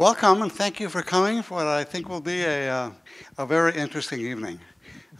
Welcome and thank you for coming for what I think will be a, uh, a very interesting evening.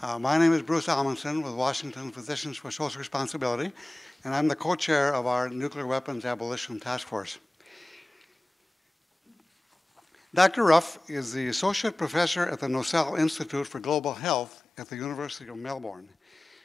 Uh, my name is Bruce Amundsen with Washington Physicians for Social Responsibility, and I'm the co-chair of our Nuclear Weapons Abolition Task Force. Dr. Ruff is the Associate Professor at the Nossal Institute for Global Health at the University of Melbourne.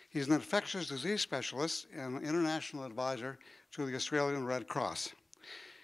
He's an infectious disease specialist and international advisor to the Australian Red Cross.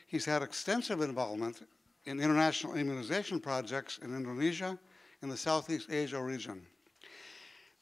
He's had extensive involvement in international immunization projects in Indonesia and the Southeast Asia region.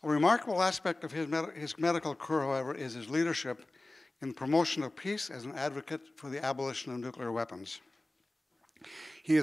A remarkable aspect of his, med his medical career, however, is his leadership in promotion of peace as an advocate for the abolition of nuclear weapons. He,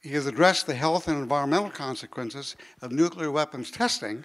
he has addressed the health and environmental consequences of nuclear weapons testing,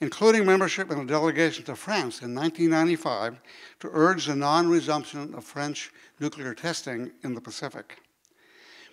including membership in a delegation to France in 1995 to urge the non-resumption of French nuclear testing in the Pacific.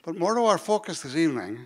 But more to our focus this evening,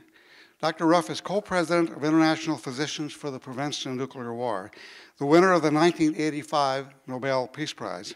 Dr. Ruff is co-president of International Physicians for the Prevention of Nuclear War, the winner of the 1985 Nobel Peace Prize.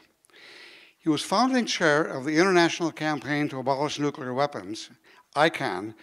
He was founding chair of the International Campaign to Abolish Nuclear Weapons, ICAN.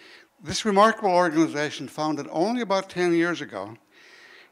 This remarkable organization, founded only about 10 years ago,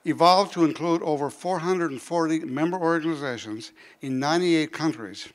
evolved to include over 440 member organizations in 98 countries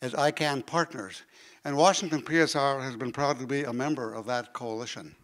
as ICAN partners and Washington PSR has been proud to be a member of that coalition.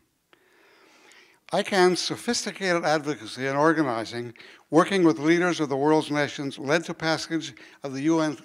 ICAN's sophisticated advocacy and organizing, working with leaders of the world's nations, led to passage of the UN,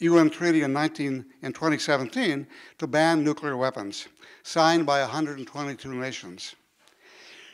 UN Treaty in, 19, in 2017 to ban nuclear weapons, signed by 122 nations.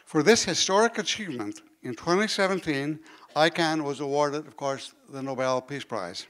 For this historic achievement, in 2017, ICAN was awarded, of course, the Nobel Peace Prize.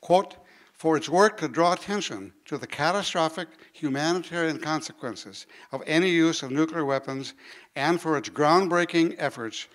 Quote, for its work to draw attention to the catastrophic humanitarian consequences of any use of nuclear weapons and for its groundbreaking efforts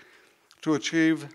to achieve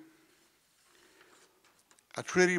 a treaty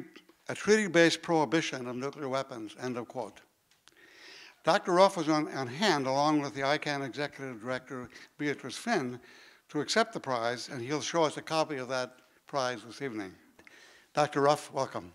a treaty-based prohibition of nuclear weapons, end of quote. Dr. Ruff was on, on, hand along with the ICAN Executive Director, Beatrice Fihn, to accept the prize, and he'll show us a copy of that prize this evening. Dr. Ruff, welcome.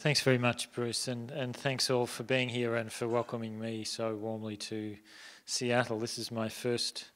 Thanks very much, Bruce, and, and thanks all for being here and for welcoming me so warmly to Seattle. This is my first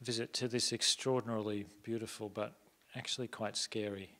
visit to this extraordinarily beautiful but actually quite scary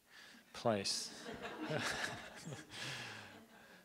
place.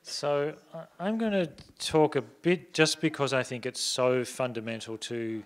so I'm going to talk a bit, just because I think it's so fundamental to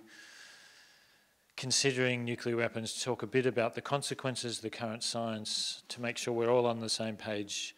considering nuclear weapons, talk a bit about the consequences, the current science, to make sure we're all on the same page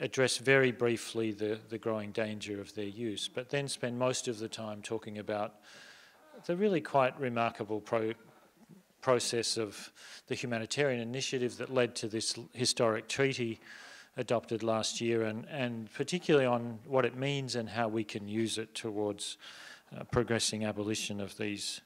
address very briefly the, the growing danger of their use, but then spend most of the time talking about the really quite remarkable pro process of the humanitarian initiative that led to this historic treaty adopted last year and, and particularly on what it means and how we can use it towards uh, progressing abolition of these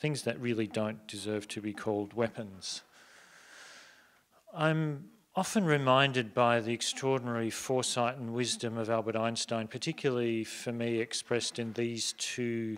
things that really don't deserve to be called weapons. I'm often reminded by the extraordinary foresight and wisdom of Albert Einstein, particularly for me expressed in these two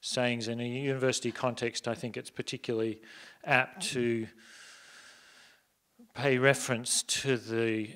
sayings. In a university context, I think it's particularly apt to pay reference to the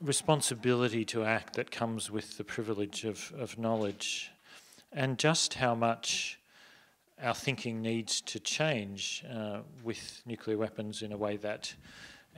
responsibility to act that comes with the privilege of, of knowledge and just how much our thinking needs to change uh, with nuclear weapons in a way that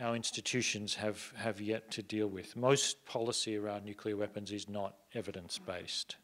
our institutions have, have yet to deal with. Most policy around nuclear weapons is not evidence-based.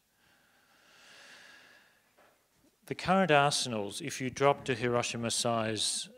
The current arsenals, if you dropped a Hiroshima-size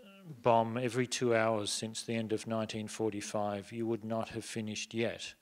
bomb every two hours since the end of 1945, you would not have finished yet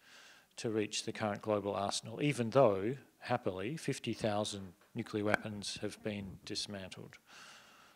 to reach the current global arsenal, even though, happily, 50,000 nuclear weapons have been dismantled.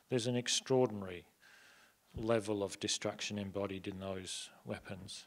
There's an extraordinary level of destruction embodied in those weapons.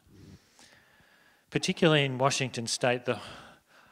Particularly in Washington state, the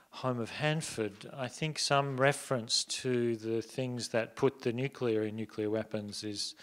home of Hanford, I think some reference to the things that put the nuclear in nuclear weapons is,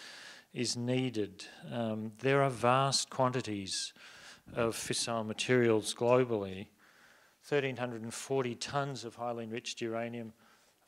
is needed. Um, there are vast quantities of fissile materials globally, 1,340 tonnes of highly enriched uranium,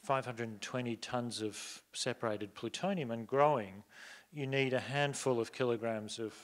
520 tonnes of separated plutonium and growing you need a handful of kilograms of,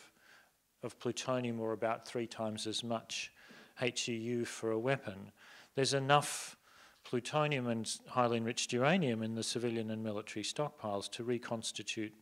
of plutonium or about three times as much HEU for a weapon. there's enough plutonium and highly enriched uranium in the civilian and military stockpiles to reconstitute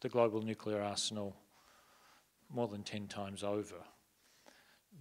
the global nuclear arsenal more than 10 times over.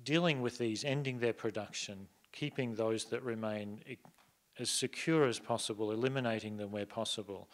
Dealing with these, ending their production, keeping those that remain as secure as possible, eliminating them where possible,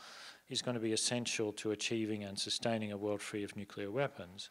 is going to be essential to achieving and sustaining a world free of nuclear weapons.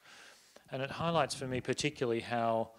And it highlights for me particularly how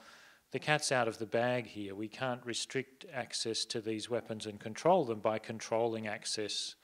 the cat's out of the bag here. We can't restrict access to these weapons and control them by controlling access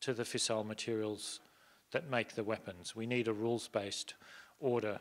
to the fissile materials that make the weapons. We need a rules-based order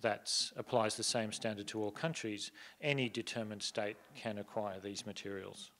that applies the same standard to all countries. Any determined state can acquire these materials.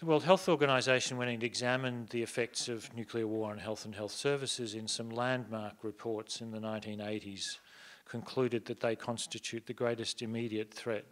The World Health Organization went and examined the effects of nuclear war on health and health services in some landmark reports in the 1980s concluded that they constitute the greatest immediate threat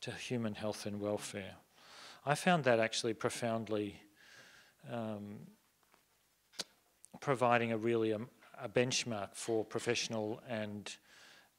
to human health and welfare. I found that actually profoundly um, providing a really a, um, a benchmark for professional and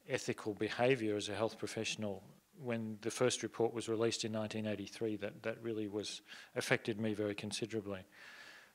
ethical behaviour as a health professional when the first report was released in 1983 that, that really was affected me very considerably.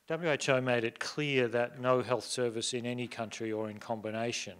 WHO made it clear that no health service in any country or in combination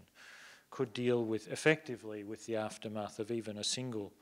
could deal with effectively with the aftermath of even a single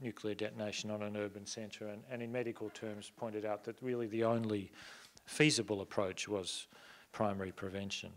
nuclear detonation on an urban centre and, and in medical terms pointed out that really the only feasible approach was primary prevention.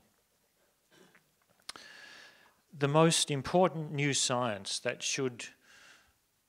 The most important new science that should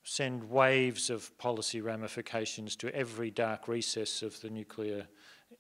send waves of policy ramifications to every dark recess of the nuclear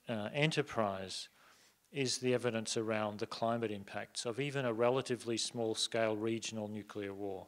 uh, enterprise is the evidence around the climate impacts of even a relatively small scale regional nuclear war.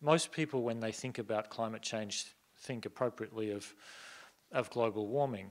Most people, when they think about climate change, think appropriately of, of global warming.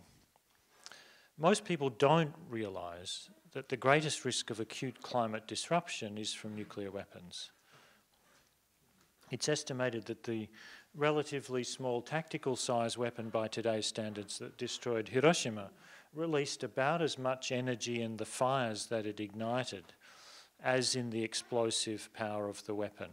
Most people don't realise that the greatest risk of acute climate disruption is from nuclear weapons. It's estimated that the relatively small tactical size weapon by today's standards that destroyed Hiroshima released about as much energy in the fires that it ignited as in the explosive power of the weapon.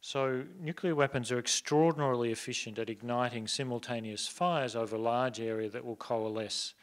So nuclear weapons are extraordinarily efficient at igniting simultaneous fires over a large area that will coalesce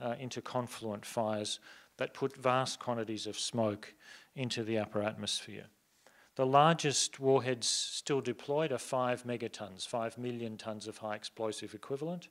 uh, into confluent fires that put vast quantities of smoke into the upper atmosphere. The largest warheads still deployed are 5 megatons, 5 million tons of high explosive equivalent,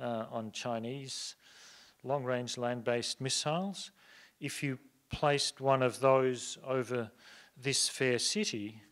uh, on Chinese long-range land-based missiles. If you placed one of those over this fair city,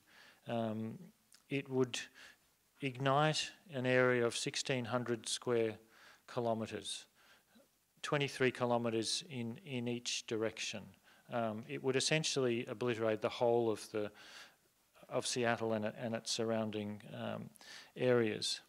um, it would ignite an area of 1,600 square kilometres, 23 kilometres in, in each direction. Um, it would essentially obliterate the whole of the of Seattle and, and its surrounding um, areas.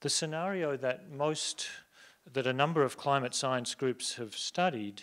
The scenario that most, that a number of climate science groups have studied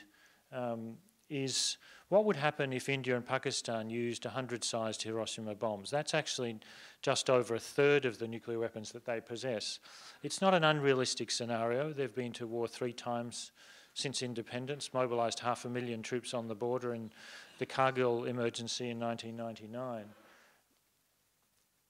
um, is what would happen if India and Pakistan used 100-sized Hiroshima bombs? That's actually just over a third of the nuclear weapons that they possess. It's not an unrealistic scenario. They've been to war three times since independence, mobilised half a million troops on the border in the Kargil emergency in 1999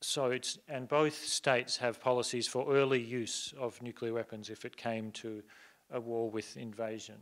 so it's, and both states have policies for early use of nuclear weapons if it came to a war with invasion.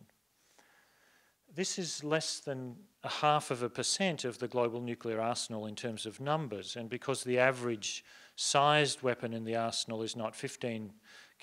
This is less than a half of a percent of the global nuclear arsenal in terms of numbers, and because the average sized weapon in the arsenal is not 15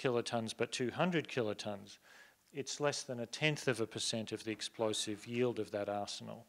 kilotons but 200 kilotons, it's less than a tenth of a percent of the explosive yield of that arsenal.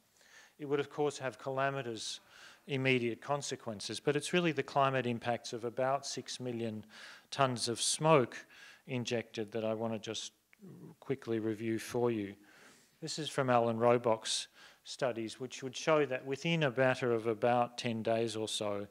It would, of course, have calamitous immediate consequences, but it's really the climate impacts of about 6 million tonnes of smoke injected that I want to just quickly review for you. This is from Alan Robock's studies, which would show that within a matter of about 10 days or so,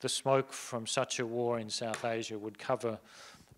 the smoke from such a war in South Asia would cover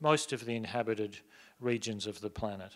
most of the inhabited regions of the planet.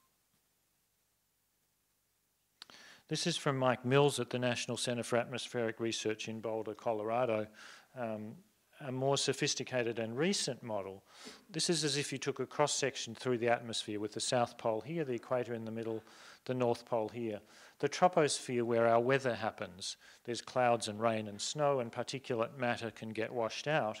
This is from Mike Mills at the National Center for Atmospheric Research in Boulder, Colorado. Um, a more sophisticated and recent model. This is as if you took a cross section through the atmosphere with the South Pole here, the equator in the middle, the North Pole here. The troposphere where our weather happens, there's clouds and rain and snow and particulate matter can get washed out.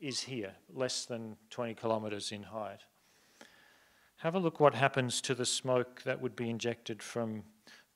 is here, less than 20 kilometres in height. Have a look what happens to the smoke that would be injected from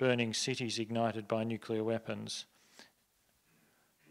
burning cities ignited by nuclear weapons.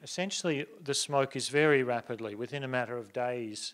Essentially, the smoke is very rapidly, within a matter of days,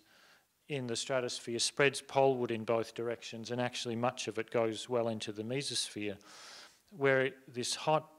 in the stratosphere, spreads poleward in both directions, and actually much of it goes well into the mesosphere, where this hot,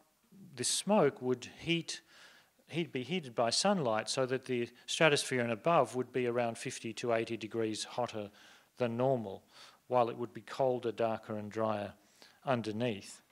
this smoke would heat he'd be heated by sunlight so that the stratosphere and above would be around 50 to 80 degrees hotter than normal, while it would be colder, darker, and drier underneath.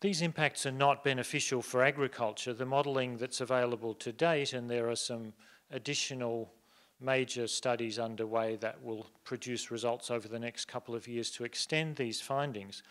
These impacts are not beneficial for agriculture. The modelling that's available to date, and there are some additional major studies underway that will produce results over the next couple of years to extend these findings.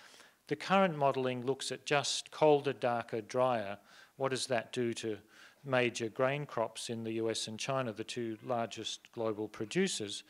The current modelling looks at just colder, darker, drier, what does that do to major grain crops in the US and China, the two largest global producers?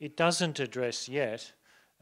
It doesn't address yet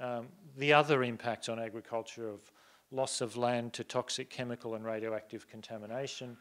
um, the other impacts on agriculture of loss of land to toxic chemical and radioactive contamination,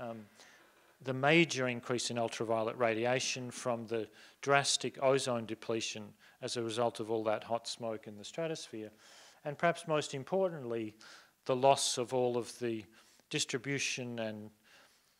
um, the major increase in ultraviolet radiation from the drastic ozone depletion as a result of all that hot smoke in the stratosphere, and perhaps most importantly, the loss of all of the distribution and,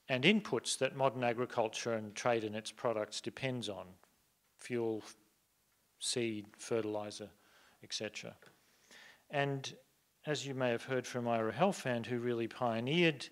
and inputs that modern agriculture and trade in its products depends on fuel, seed, fertilizer, etc. And as you may have heard from Ira Helfand, who really pioneered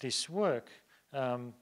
this work, um,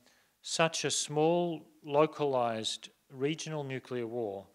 such a small, localized regional nuclear war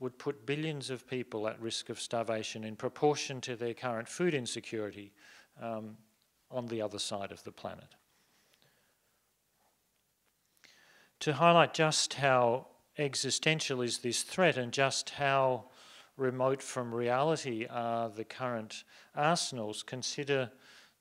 would put billions of people at risk of starvation in proportion to their current food insecurity. Um, on the other side of the planet. To highlight just how existential is this threat and just how remote from reality are the current arsenals, consider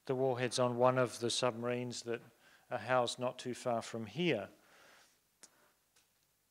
the warheads on one of the submarines that are housed not too far from here.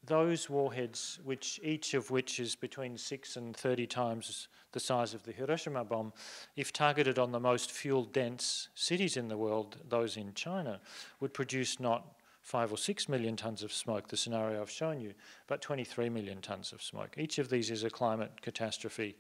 Those warheads, which each of which is between six and 30 times the size of the Hiroshima bomb, if targeted on the most fuel dense cities in the world, those in China, would produce not five or six million tons of smoke, the scenario I've shown you, but 23 million tons of smoke. Each of these is a climate catastrophe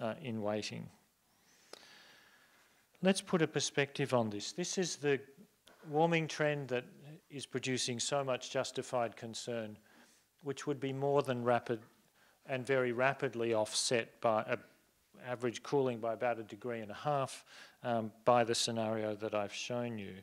uh, in waiting. Let's put a perspective on this. This is the warming trend that is producing so much justified concern which would be more than rapid and very rapidly offset by a average cooling by about a degree and a half um, by the scenario that I've shown you.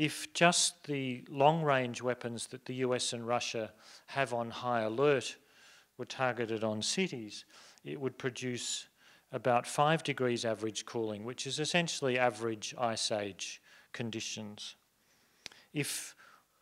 If just the long range weapons that the US and Russia have on high alert were targeted on cities, it would produce about 5 degrees average cooling, which is essentially average ice age conditions. If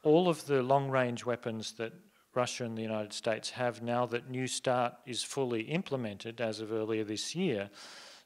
all of the long range weapons that Russia and the United States have now that New START is fully implemented as of earlier this year,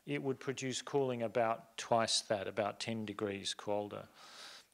it would produce cooling about twice that, about 10 degrees colder.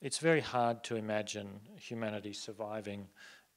It's very hard to imagine humanity surviving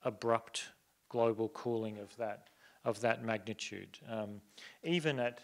abrupt global cooling of that, of that magnitude. Um, even at,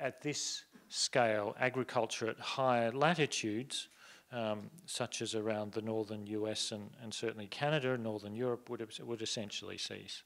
at this scale, agriculture at higher latitudes um, such as around the northern US and, and certainly Canada and northern Europe, would, would essentially cease.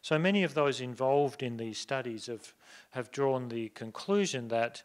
So many of those involved in these studies have, have drawn the conclusion that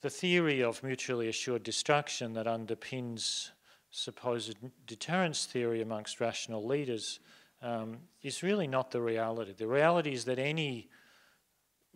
the theory of mutually assured destruction that underpins supposed deterrence theory amongst rational leaders um, is really not the reality. The reality is that any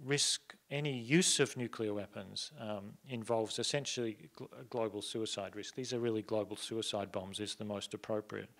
risk any use of nuclear weapons um, involves essentially gl global suicide risk. These are really global suicide bombs is the most appropriate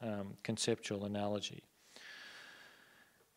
um, conceptual analogy.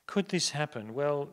Could this happen? Well,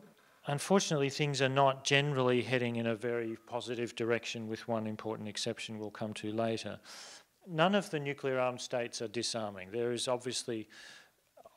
unfortunately things are not generally heading in a very positive direction with one important exception we'll come to later. None of the nuclear armed states are disarming. There is obviously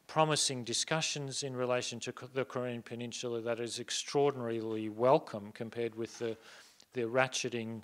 promising discussions in relation to the Korean Peninsula that is extraordinarily welcome compared with the, the ratcheting,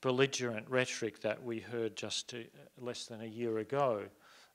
belligerent rhetoric that we heard just to, uh, less than a year ago.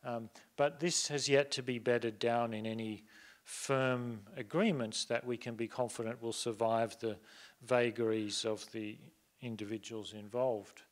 Um, but this has yet to be bedded down in any firm agreements that we can be confident will survive the vagaries of the individuals involved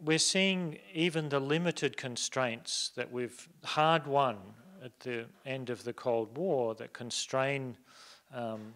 we're seeing even the limited constraints that we've hard won at the end of the Cold War that constrain um,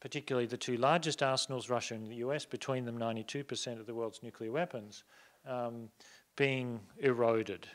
particularly the two largest arsenals, Russia and the US, between them 92% of the world's nuclear weapons, um, being eroded.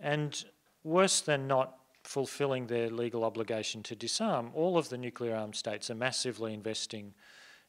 And worse than not fulfilling their legal obligation to disarm, all of the nuclear armed states are massively investing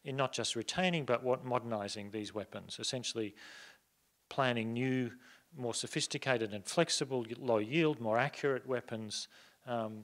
in not just retaining but what modernising these weapons, essentially planning new, more sophisticated and flexible, low yield, more accurate weapons um,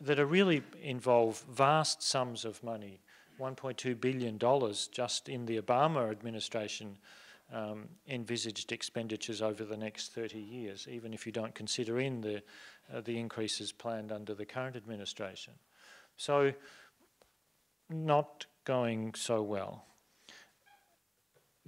that are really involve vast sums of money, 1.2 billion dollars just in the Obama administration um, envisaged expenditures over the next 30 years, even if you don't consider in the uh, the increases planned under the current administration. So, not going so well.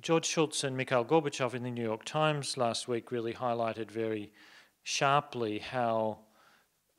George Shultz and Mikhail Gorbachev in the New York Times last week really highlighted very sharply how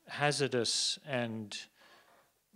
hazardous and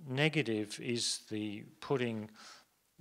negative is the putting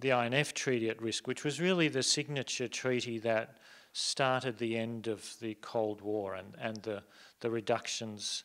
the INF Treaty at risk, which was really the signature treaty that started the end of the Cold War and, and the, the reductions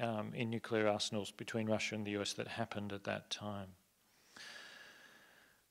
um, in nuclear arsenals between Russia and the US that happened at that time.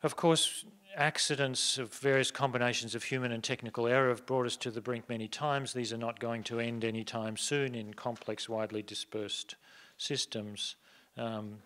Of course, accidents of various combinations of human and technical error have brought us to the brink many times. These are not going to end anytime soon in complex, widely dispersed systems. Um,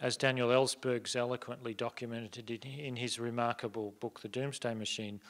as Daniel Ellsberg's eloquently documented in his remarkable book, The Doomsday Machine,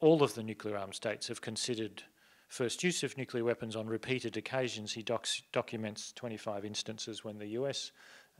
all of the nuclear armed states have considered first use of nuclear weapons on repeated occasions. He documents 25 instances when the US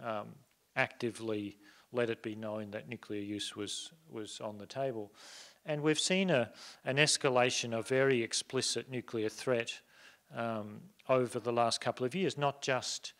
um, actively let it be known that nuclear use was, was on the table. And we've seen a, an escalation of very explicit nuclear threat um, over the last couple of years, not just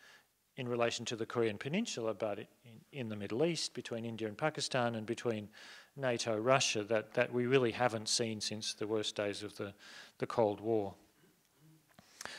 in relation to the Korean Peninsula, but in, in, the Middle East, between India and Pakistan, and between NATO, Russia, that, that we really haven't seen since the worst days of the, the Cold War.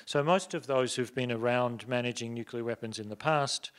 So most of those who've been around managing nuclear weapons in the past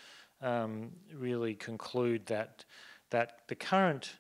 um, really conclude that, that the current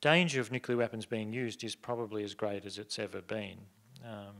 danger of nuclear weapons being used is probably as great as it's ever been. Um,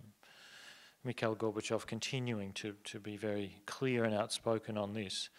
Mikhail Gorbachev continuing to, to be very clear and outspoken on this.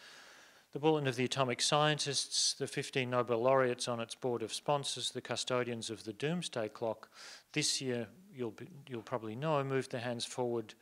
The Bulletin of the Atomic Scientists, the 15 Nobel laureates on its board of sponsors, the custodians of the doomsday clock, this year, you'll, be, you'll probably know, moved their hands forward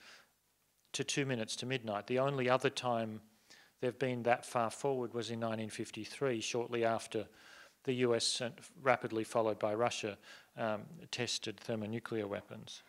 to two minutes to midnight. The only other time they've been that far forward was in 1953, shortly after the US, rapidly followed by Russia, um, tested thermonuclear weapons.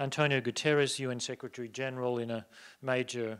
Antonio Guterres, UN Secretary General, in a major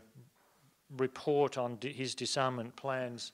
report on his disarmament plans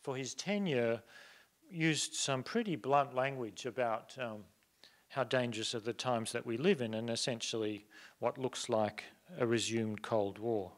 for his tenure, used some pretty blunt language about um, how dangerous are the times that we live in and essentially what looks like a resumed Cold War.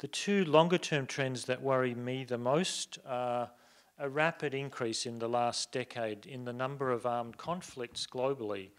The two longer term trends that worry me the most are a rapid increase in the last decade in the number of armed conflicts globally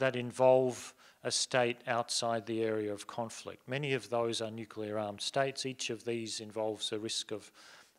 that involve a state outside the area of conflict. Many of those are nuclear armed states. Each of these involves a risk of,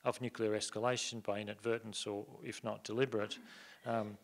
of nuclear escalation by inadvertence or, if not, deliberate. Um,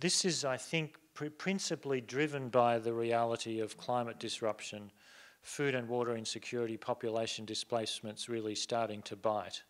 this is, I think, pr principally driven by the reality of climate disruption food and water insecurity, population displacements really starting to bite.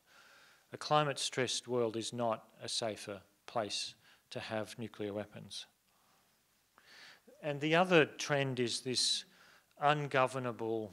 A climate stressed world is not a safer place to have nuclear weapons. And the other trend is this ungovernable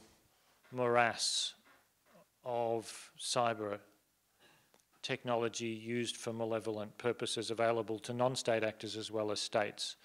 morass of cyber technology used for malevolent purposes available to non state actors as well as states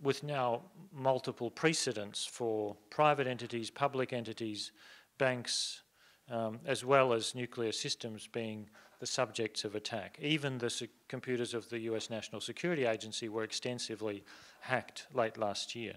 with now multiple precedents for private entities, public entities, banks, um, as well as nuclear systems being the subjects of attack. Even the computers of the US National Security Agency were extensively hacked late last year.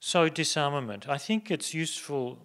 So, disarmament. I think it's useful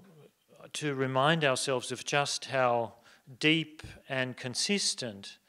to remind ourselves of just how deep and consistent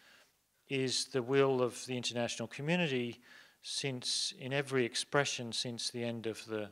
is the will of the international community since, in every expression since the end of the,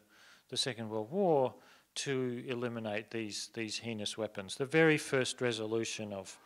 the Second World War, to eliminate these, these heinous weapons. The very first resolution of,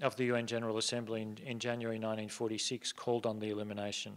of the UN General Assembly in, in January 1946 called on the elimination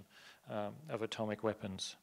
um, of atomic weapons.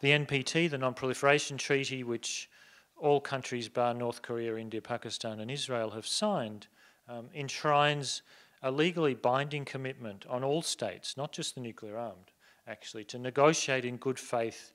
The NPT, the Non Proliferation Treaty, which all countries bar North Korea, India, Pakistan, and Israel have signed, um, enshrines a legally binding commitment on all states, not just the nuclear armed, actually, to negotiate in good faith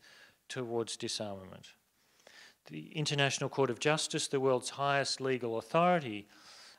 towards disarmament. The International Court of Justice, the world's highest legal authority,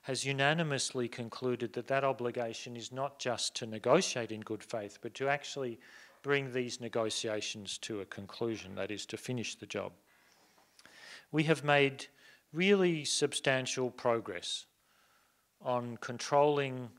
has unanimously concluded that that obligation is not just to negotiate in good faith, but to actually bring these negotiations to a conclusion, that is, to finish the job. We have made really substantial progress on controlling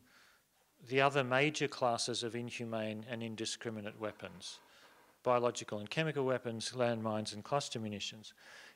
the other major classes of inhumane and indiscriminate weapons biological and chemical weapons, landmines, and cluster munitions.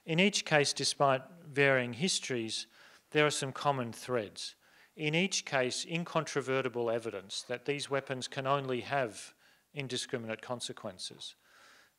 In each case, despite varying histories, there are some common threads. In each case, incontrovertible evidence that these weapons can only have indiscriminate consequences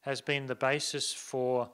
has been the basis for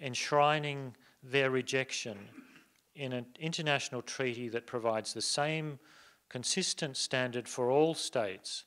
enshrining their rejection in an international treaty that provides the same consistent standard for all states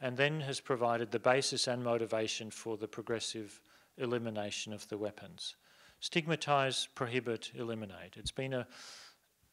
and then has provided the basis and motivation for the progressive elimination of the weapons. Stigmatize, prohibit, eliminate. It's been a,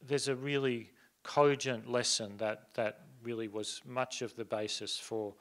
there's a really cogent lesson that, that really was much of the basis for,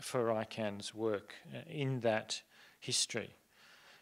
for ICAN's work uh, in that history.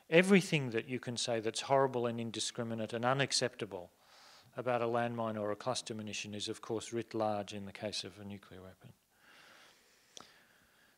Everything that you can say that's horrible and indiscriminate and unacceptable about a landmine or a cluster munition is, of course, writ large in the case of a nuclear weapon.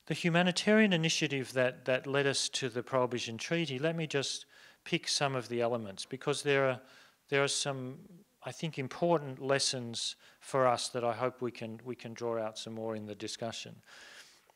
The humanitarian initiative that, that led us to the Prohibition Treaty, let me just pick some of the elements because there are, there are some, I think, important lessons for us that I hope we can, we can draw out some more in the discussion.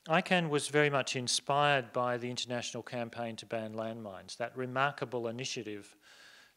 ICAN was very much inspired by the international campaign to ban landmines, that remarkable initiative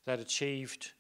that achieved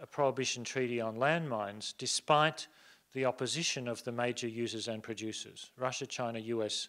a prohibition treaty on landmines despite the opposition of the major users and producers. Russia, China, US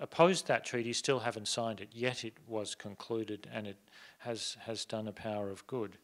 opposed that treaty, still haven't signed it, yet it was concluded and it has, has done a power of good.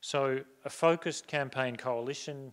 So, a focused campaign coalition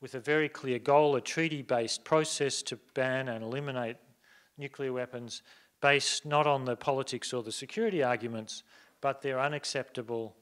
with a very clear goal, a treaty based process to ban and eliminate nuclear weapons based not on the politics or the security arguments, but their unacceptable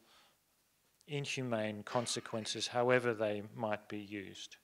inhumane consequences, however they might be used.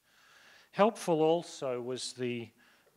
Helpful also was the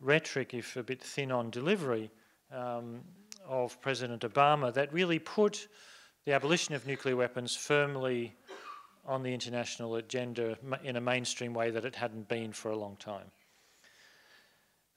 rhetoric, if a bit thin on delivery, um, of President Obama that really put the abolition of nuclear weapons firmly on the international agenda in a mainstream way that it hadn't been for a long time.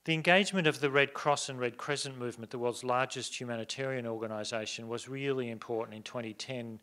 The engagement of the Red Cross and Red Crescent movement, the world's largest humanitarian organisation, was really important in 2010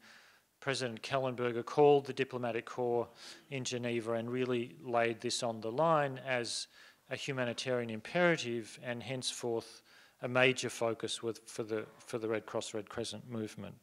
President Kellenberger called the diplomatic corps in Geneva and really laid this on the line as a humanitarian imperative and henceforth a major focus with, for, the, for the Red Cross Red Crescent movement.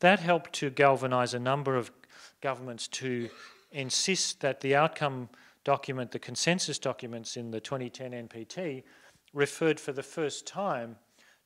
That helped to galvanise a number of governments to insist that the outcome document, the consensus documents in the 2010 NPT, referred for the first time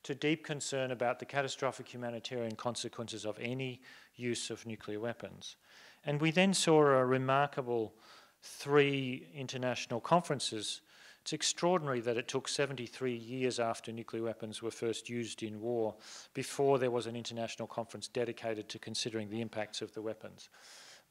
to deep concern about the catastrophic humanitarian consequences of any use of nuclear weapons. And we then saw a remarkable three international conferences. It's extraordinary that it took 73 years after nuclear weapons were first used in war before there was an international conference dedicated to considering the impacts of the weapons.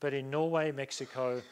But in Norway, Mexico,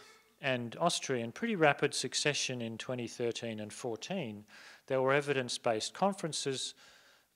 and Austria, in pretty rapid succession in 2013 and 14, there were evidence based conferences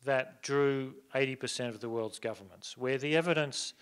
that drew 80% of the world's governments, where the evidence,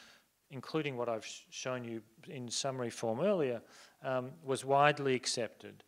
including what I've shown you in summary form earlier, um, was widely accepted.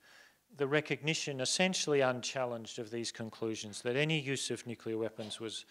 The recognition, essentially unchallenged, of these conclusions that any use of nuclear weapons was,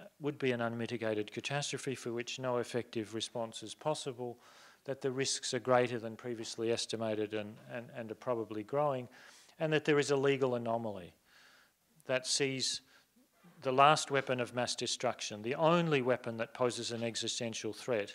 uh, would be an unmitigated catastrophe for which no effective response is possible, that the risks are greater than previously estimated and, and, and are probably growing, and that there is a legal anomaly that sees the last weapon of mass destruction, the only weapon that poses an existential threat,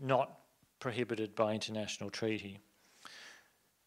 not prohibited by international treaty.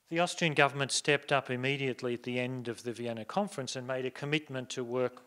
The Austrian government stepped up immediately at the end of the Vienna conference and made a commitment to work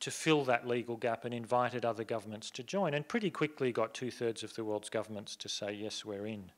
to fill that legal gap and invited other governments to join, and pretty quickly got two thirds of the world's governments to say, yes, we're in.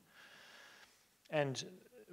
And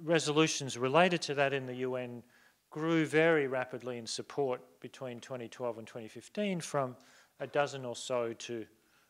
resolutions related to that in the UN grew very rapidly in support between 2012 and 2015 from a dozen or so to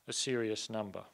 a serious number.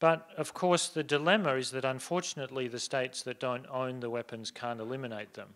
But of course, the dilemma is that unfortunately, the states that don't own the weapons can't eliminate them.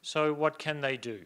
So, what can they do?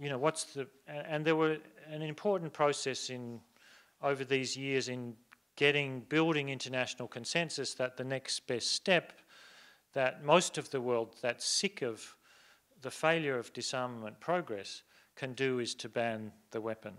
You know, what's the. And there were an important process in over these years in getting building international consensus that the next best step that most of the world that's sick of the failure of disarmament progress can do is to ban the weapon.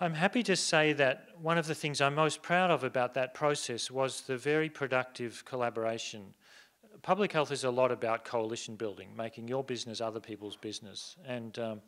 I'm happy to say that one of the things I'm most proud of about that process was the very productive collaboration. Public health is a lot about coalition building, making your business other people's business. And, um,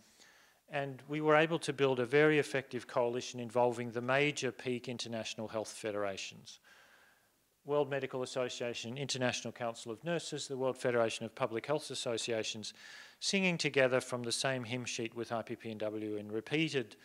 and we were able to build a very effective coalition involving the major peak international health federations. World Medical Association, International Council of Nurses, the World Federation of Public Health Associations, singing together from the same hymn sheet with IPPNW in repeated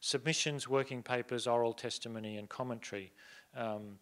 submissions, working papers, oral testimony, and commentary. Um,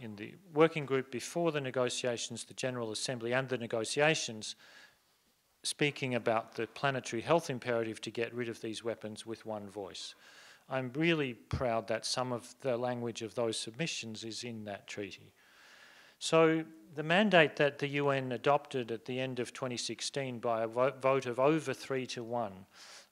in the working group before the negotiations, the General Assembly, and the negotiations, speaking about the planetary health imperative to get rid of these weapons with one voice. I'm really proud that some of the language of those submissions is in that treaty. So the mandate that the UN adopted at the end of 2016 by a vote of over three to one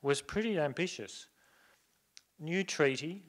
was pretty ambitious new treaty,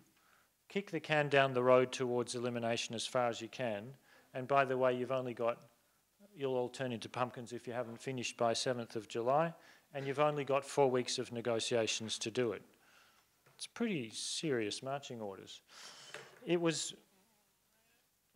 kick the can down the road towards elimination as far as you can. And by the way, you've only got, you'll all turn into pumpkins if you haven't finished by 7th of July, and you've only got four weeks of negotiations to do it. It's pretty serious marching orders. It was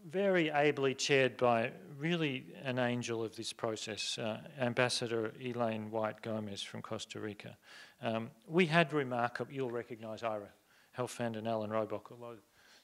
very ably chaired by really an angel of this process, uh, Ambassador Elayne Whyte Gómez from Costa Rica. Um, we had remarkable, you'll recognise Ira Helfand and Alan Robock, although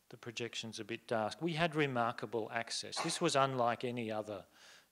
the projection's a bit dark. We had remarkable access. This was unlike any other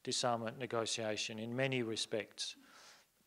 disarmament negotiation in many respects,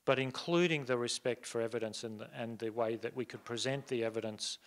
but including the respect for evidence and the, and the way that we could present the evidence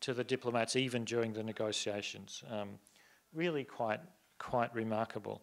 to the diplomats even during the negotiations. Um, really quite, quite remarkable.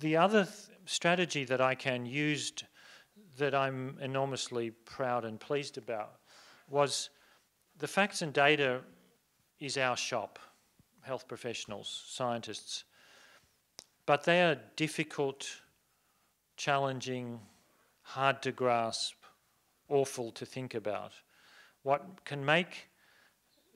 The other th strategy that ICAN used that I'm enormously proud and pleased about was the facts and data is our shop, health professionals, scientists, but they are difficult, challenging, hard to grasp, awful to think about. What can make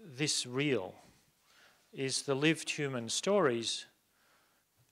this real is the lived human stories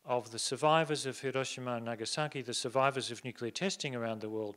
of the survivors of Hiroshima and Nagasaki, the survivors of nuclear testing around the world,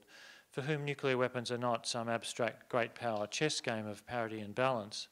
for whom nuclear weapons are not some abstract great power chess game of parity and balance,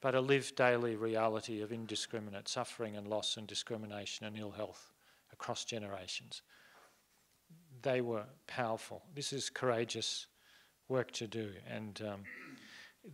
but a lived daily reality of indiscriminate suffering and loss and discrimination and ill health across generations. They were powerful. This is courageous work to do, and um,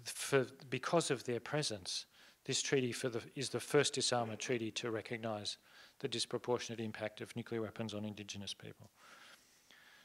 for, because of their presence, this treaty the, is the first disarmament treaty to recognise the disproportionate impact of nuclear weapons on Indigenous people.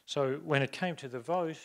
So when it came to the vote,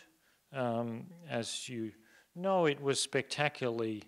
um, as you know, it was spectacularly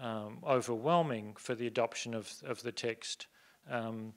um, overwhelming for the adoption of, of the text. Um,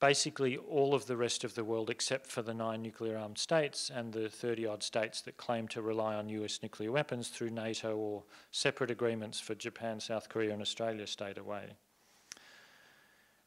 basically, all of the rest of the world, except for the nine nuclear armed states and the 30 odd states that claim to rely on US nuclear weapons through NATO or separate agreements for Japan, South Korea, and Australia, stayed away.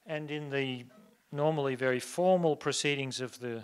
And in the normally very formal proceedings of the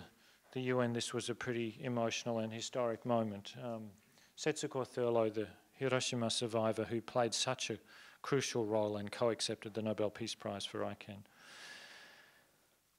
the UN, this was a pretty emotional and historic moment. Um, Setsuko Thurlow, the Hiroshima survivor who played such a crucial role and co-accepted the Nobel Peace Prize for ICAN.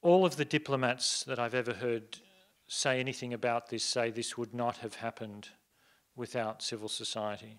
All of the diplomats that I've ever heard say anything about this say this would not have happened without civil society.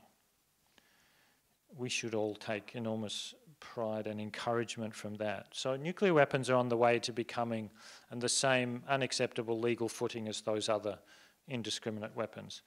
We should all take enormous pride and encouragement from that. So nuclear weapons are on the way to becoming on the same unacceptable legal footing as those other indiscriminate weapons.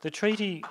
The treaty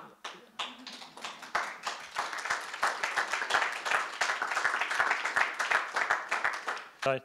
I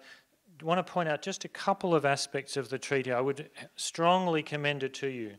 want to point out just a couple of aspects of the treaty. I would strongly commend it to you.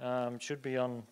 Um, should be on,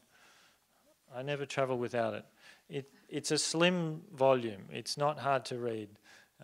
I never travel without it. It, it's a slim volume. It's not hard to read.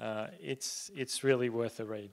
Uh, it's, it's really worth a read.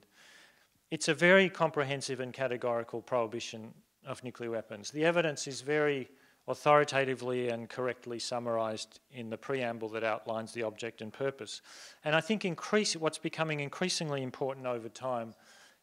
It's a very comprehensive and categorical prohibition of nuclear weapons. The evidence is very authoritatively and correctly summarised in the preamble that outlines the object and purpose. And I think increase, what's becoming increasingly important over time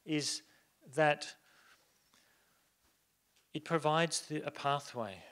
is that it provides the, a pathway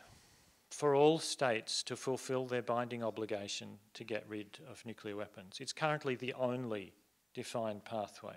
for all states to fulfill their binding obligation to get rid of nuclear weapons. It's currently the only defined pathway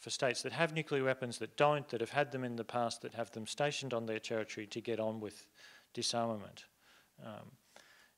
for states that have nuclear weapons, that don't, that have had them in the past, that have them stationed on their territory to get on with disarmament. Um,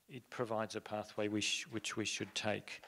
it provides a pathway which, which we should take.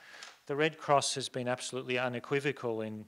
The Red Cross has been absolutely unequivocal in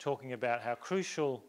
talking about how crucial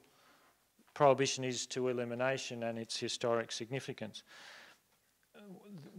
prohibition is to elimination and its historic significance.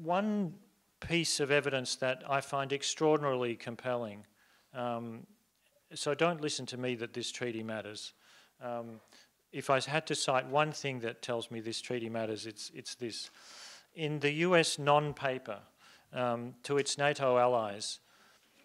One piece of evidence that I find extraordinarily compelling um, so don't listen to me that this treaty matters. Um, if I had to cite one thing that tells me this treaty matters, it's, it's this. In the US non paper um, to its NATO allies,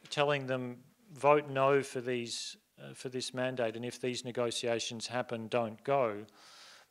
telling them vote no for, these, uh, for this mandate, and if these negotiations happen, don't go.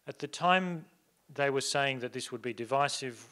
At the time, they were saying that this would be divisive,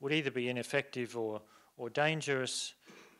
would either be ineffective or, or dangerous,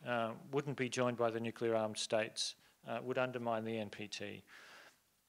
uh, wouldn't be joined by the nuclear armed states uh, would undermine the NPT.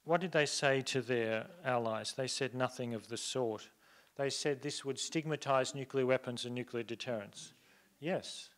What did they say to their allies? They said nothing of the sort. They said this would stigmatise nuclear weapons and nuclear deterrence. Yes.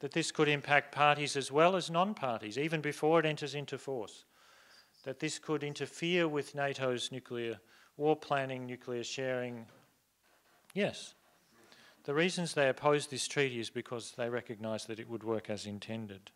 That this could impact parties as well as non parties, even before it enters into force. That this could interfere with NATO's nuclear war planning, nuclear sharing. Yes. The reasons they opposed this treaty is because they recognised that it would work as intended.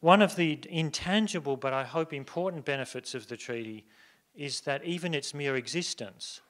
One of the intangible but I hope important benefits of the treaty is that even its mere existence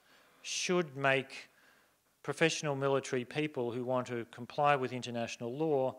should make professional military people who want to comply with international law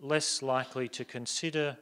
less likely to consider,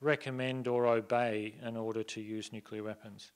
recommend, or obey an order to use nuclear weapons.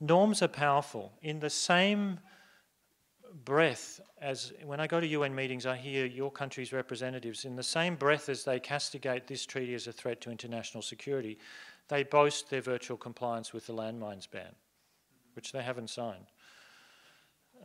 Norms are powerful. In the same breath as when I go to UN meetings, I hear your country's representatives, in the same breath as they castigate this treaty as a threat to international security, they boast their virtual compliance with the landmines ban, which they haven't signed.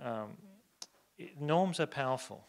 Um, it, norms are powerful,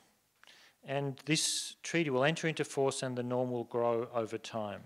and this treaty will enter into force and the norm will grow over time.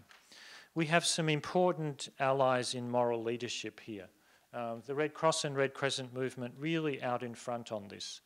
We have some important allies in moral leadership here. Um, the Red Cross and Red Crescent movement really out in front on this,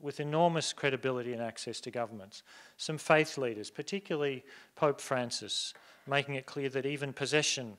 with enormous credibility and access to governments. Some faith leaders, particularly Pope Francis, making it clear that even possession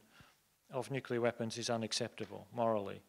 of nuclear weapons is unacceptable morally.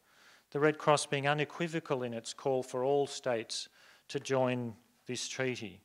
The Red Cross being unequivocal in its call for all states to join this treaty.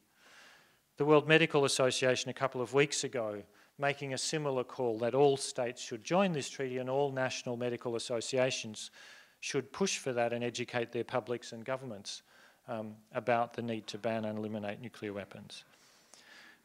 The World Medical Association a couple of weeks ago making a similar call that all states should join this treaty and all national medical associations should push for that and educate their publics and governments um, about the need to ban and eliminate nuclear weapons.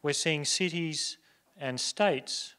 We're seeing cities and states,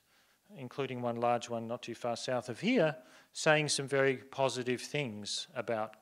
including one large one not too far south of here, saying some very positive things about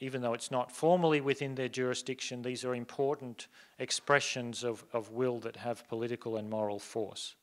even though it's not formally within their jurisdiction, these are important expressions of, of will that have political and moral force.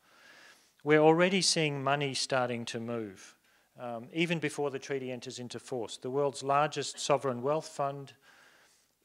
We're already seeing money starting to move, um, even before the treaty enters into force. The world's largest sovereign wealth fund,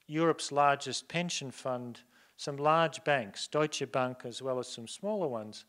Europe's largest pension fund, some large banks, Deutsche Bank as well as some smaller ones,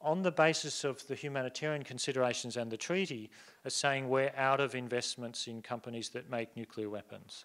on the basis of the humanitarian considerations and the treaty, are saying we're out of investments in companies that make nuclear weapons.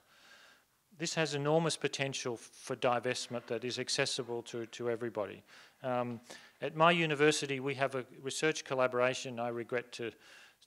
This has enormous potential for divestment that is accessible to, to everybody. Um, at my university, we have a research collaboration, I regret to,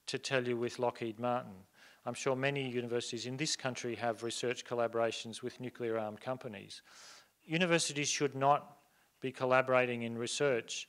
to tell you, with Lockheed Martin. I'm sure many universities in this country have research collaborations with nuclear armed companies. Universities should not be collaborating in research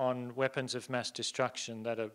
on weapons of mass destruction that are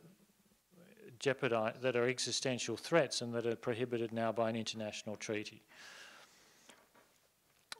jeopardize, that are existential threats and that are prohibited now by an international treaty.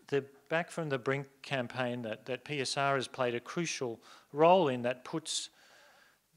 The back from the brink campaign that, that PSR has played a crucial role in that puts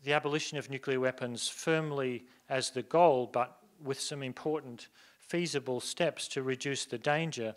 the abolition of nuclear weapons firmly as the goal, but with some important feasible steps to reduce the danger.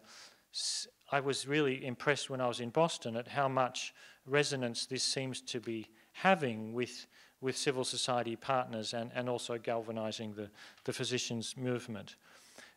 I was really impressed when I was in Boston at how much resonance this seems to be having with, with civil society partners and, and also galvanising the, the physicians' movement.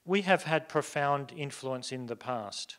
We have had profound influence in the past.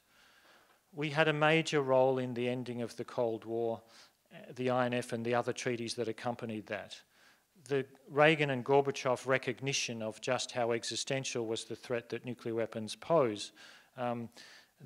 We had a major role in the ending of the Cold War, uh, the INF and the other treaties that accompanied that. The Reagan and Gorbachev recognition of just how existential was the threat that nuclear weapons pose. Um,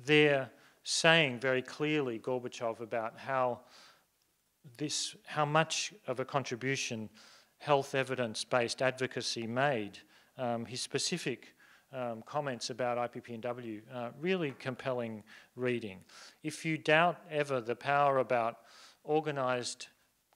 they're saying very clearly, Gorbachev, about how this, how much of a contribution health evidence-based advocacy made. Um, his specific um, comments about IPPNW, uh, really compelling reading. If you doubt ever the power about organised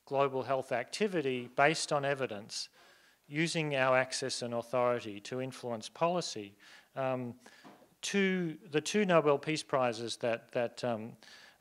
global health activity based on evidence, using our access and authority to influence policy, um, two, the two Nobel Peace Prizes that, that um,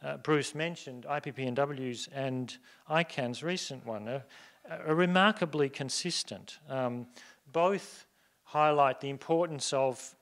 uh, Bruce mentioned, IPPNW's and ICAN's recent one, are, are remarkably consistent. Um, both highlight the importance of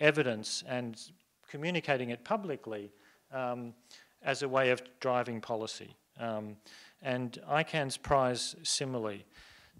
evidence and communicating it publicly um, as a way of driving policy. Um, and ICAN's prize similarly.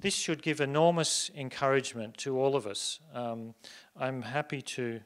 This should give enormous encouragement to all of us. Um, I'm happy to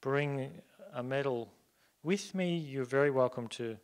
bring a medal with me, you're very welcome to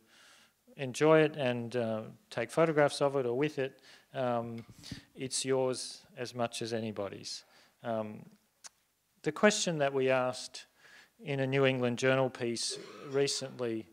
enjoy it and uh, take photographs of it or with it. Um, it's yours as much as anybody's. Um, the question that we asked in a New England Journal piece recently,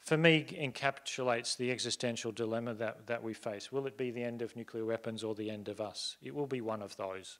for me, encapsulates the existential dilemma that, that we face. Will it be the end of nuclear weapons or the end of us? It will be one of those.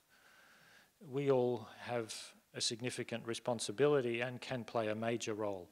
We all have a significant responsibility and can play a major role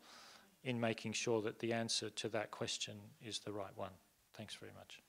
in making sure that the answer to that question is the right one. Thanks very much.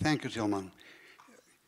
Thank you, Tilman.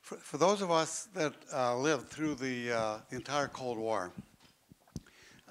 For, for, those of us that uh, lived through the, uh, the, entire Cold War,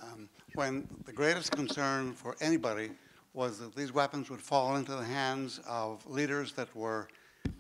um, when the greatest concern for anybody was that these weapons would fall into the hands of leaders that were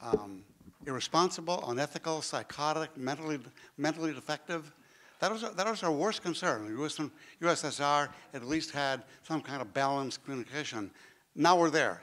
um, irresponsible, unethical, psychotic, mentally, mentally defective. That was, that was our worst concern. The US, USSR at least had some kind of balanced communication. Now we're there.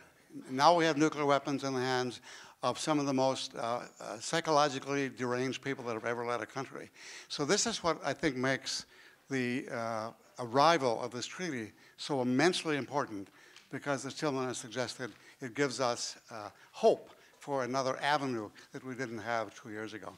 Now we have nuclear weapons in the hands of some of the most uh, uh, psychologically deranged people that have ever led a country. So this is what I think makes the uh, arrival of this treaty so immensely important because as Tilman has suggested, it gives us uh, hope for another avenue that we didn't have two years ago.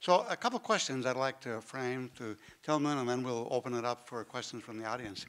So a couple questions I'd like to frame to Tilman, and then we'll open it up for questions from the audience.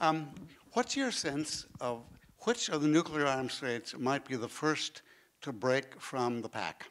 Um, what's your sense of which of the nuclear armed states might be the first to break from the pack?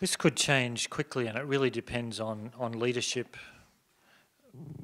This could change quickly, and it really depends on, on leadership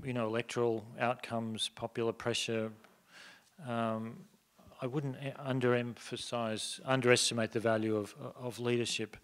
you know, electoral outcomes, popular pressure. Um, I wouldn't underemphasize, underestimate the value of, of leadership.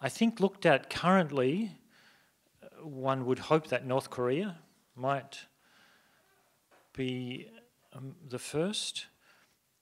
I think looked at currently, one would hope that North Korea might be um, the first.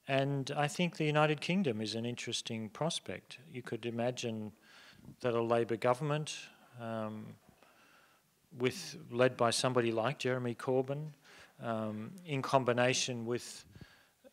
And I think the United Kingdom is an interesting prospect. You could imagine that a Labour government, um, with led by somebody like Jeremy Corbyn, um, in combination with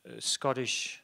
uh, Scottish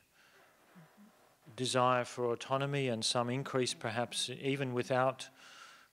desire for autonomy and some increase, perhaps even without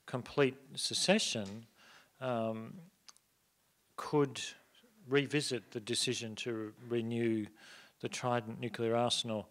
complete secession, um, could revisit the decision to renew the Trident nuclear arsenal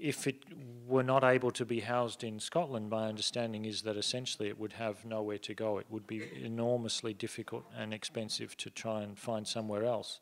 if it were not able to be housed in Scotland, my understanding is that essentially it would have nowhere to go. It would be enormously difficult and expensive to try and find somewhere else.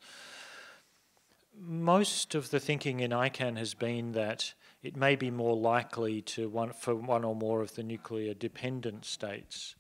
Most of the thinking in ICAN has been that it may be more likely to one, for one or more of the nuclear dependent states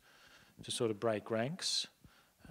to sort of break ranks.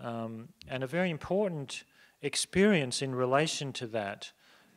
Um, and a very important experience in relation to that,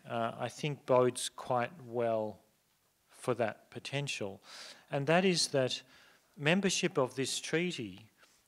uh, I think bodes quite well for that potential. And that is that membership of this treaty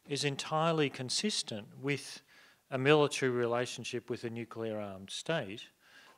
is entirely consistent with a military relationship with a nuclear armed state,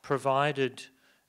provided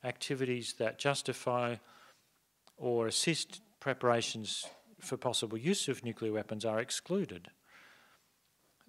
activities that justify or assist preparations for possible use of nuclear weapons are excluded.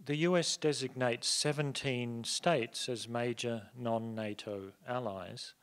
The US designates 17 states as major non NATO allies.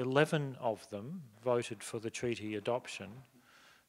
11 of them voted for the treaty adoption.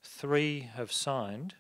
Three have signed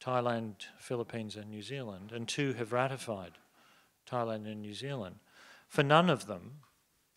Thailand, Philippines, and New Zealand, and two have ratified Thailand and New Zealand. For none of them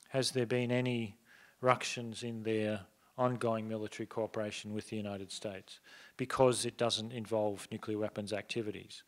has there been any ructions in their ongoing military cooperation with the United States because it doesn't involve nuclear weapons activities.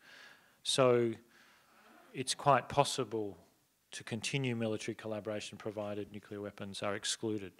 So it's quite possible to continue military collaboration provided nuclear weapons are excluded.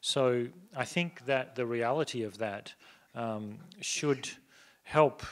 So I think that the reality of that um, should help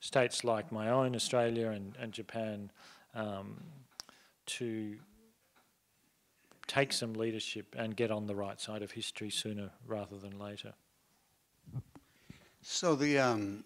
states like my own, Australia and, and Japan, um, to take some leadership and get on the right side of history sooner rather than later. So the um,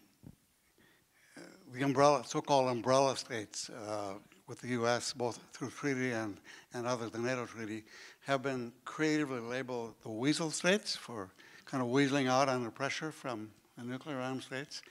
the umbrella, so-called umbrella states uh, with the U.S., both through treaty and, and others, the NATO treaty, have been creatively labeled the weasel states for kind of weaseling out under pressure from the nuclear armed states.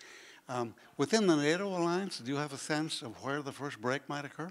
Um, within the NATO alliance, do you have a sense of where the first break might occur?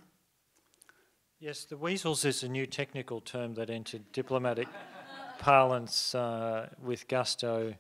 Yes, the weasels is a new technical term that entered diplomatic parlance uh, with gusto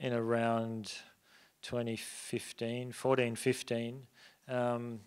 in around 2015, 14, 15. Um,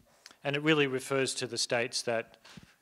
and it really refers to the states that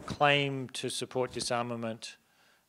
claim to support disarmament,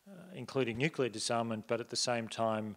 uh, including nuclear disarmament, but at the same time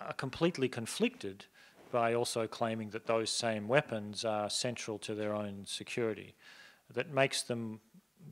are completely conflicted by also claiming that those same weapons are central to their own security. That makes them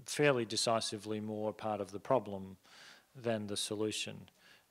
fairly decisively more part of the problem than the solution.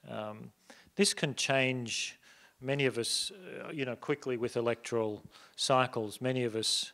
Um, this can change many of us, uh, you know, quickly with electoral cycles. Many of us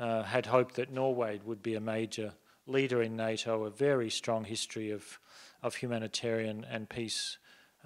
uh, had hoped that Norway would be a major leader in NATO, a very strong history of, of humanitarian and peace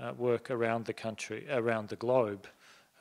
uh, work around the country, around the globe.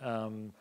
Um,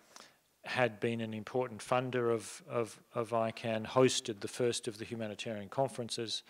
had been an important funder of, of, of ICAN, hosted the first of the humanitarian conferences,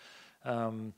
um,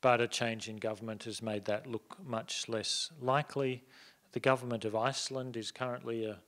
but a change in government has made that look much less likely. The government of Iceland is currently a,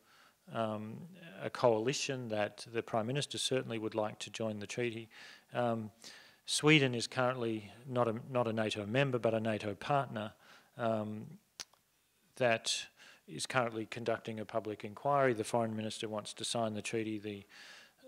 um, a coalition that the Prime Minister certainly would like to join the treaty. Um, Sweden is currently not a, not a NATO member but a NATO partner um, that is currently conducting a public inquiry. The foreign minister wants to sign the treaty. The,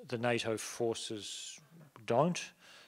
the NATO forces don't,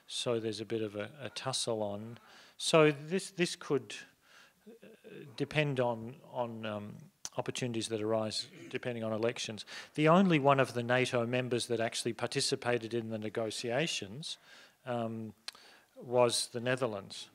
so there's a bit of a, a tussle on. So this this could uh, depend on on um, opportunities that arise depending on elections. The only one of the NATO members that actually participated in the negotiations um, was the Netherlands.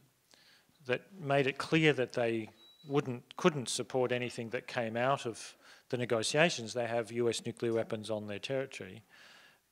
That made it clear that they wouldn't, couldn't support anything that came out of the negotiations. They have US nuclear weapons on their territory,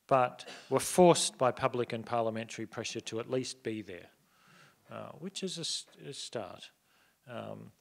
but were forced by public and parliamentary pressure to at least be there, uh, which is a, a start. Um,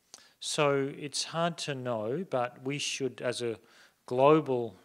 so it's hard to know, but we should, as a global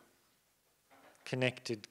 connected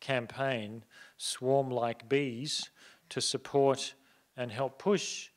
campaign, swarm like bees to support and help push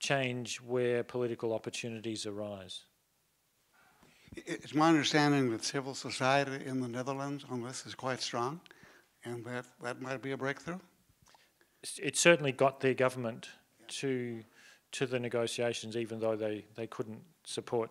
change where political opportunities arise. It's my understanding that civil society in the Netherlands on this is quite strong, and that that might be a breakthrough. It certainly got their government to to the negotiations, even though they, they couldn't support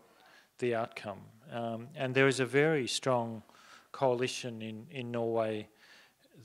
the outcome. Um, and there is a very strong coalition in, in Norway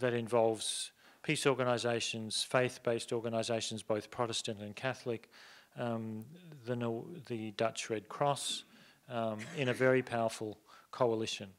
that involves peace organisations, faith-based organisations, both Protestant and Catholic, um, the, the Dutch Red Cross, um, in a very powerful coalition.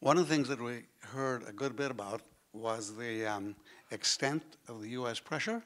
One of the things that we heard a good bit about was the um, extent of the U.S. pressure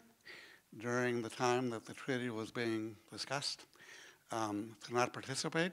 during the time that the treaty was being discussed um, to not participate.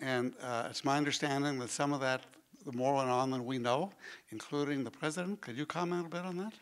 And uh, it's my understanding that some of that, the more went on than we know, including the president. Could you comment a bit on that?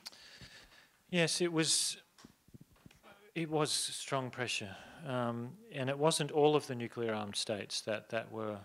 Yes, it was. It was strong pressure, um, and it wasn't all of the nuclear-armed states that that were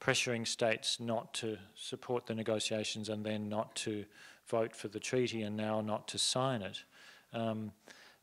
pressuring states not to support the negotiations and then not to vote for the treaty and now not to sign it. Um,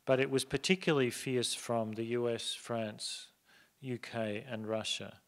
but it was particularly fierce from the US, France, UK, and Russia.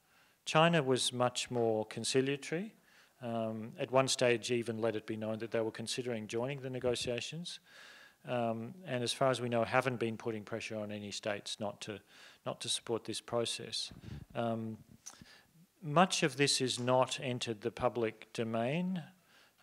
China was much more conciliatory. Um, at one stage, even let it be known that they were considering joining the negotiations. Um, and as far as we know, haven't been putting pressure on any states not to, not to support this process. Um, much of this is not entered the public domain,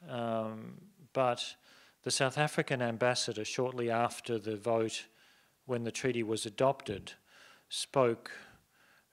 um, but the South African ambassador, shortly after the vote when the treaty was adopted, spoke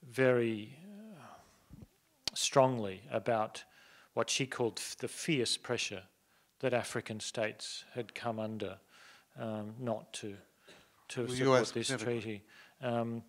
very uh, strongly about what she called the fierce pressure that African states had come under um, not to, to The support this treaty. Um,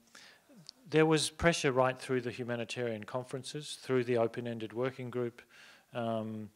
there was pressure right through the humanitarian conferences, through the open-ended working group, um,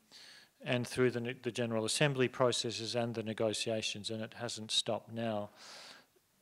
and through the, the General Assembly processes and the negotiations, and it hasn't stopped now.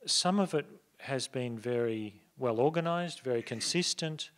Some of it has been very well organised, very consistent.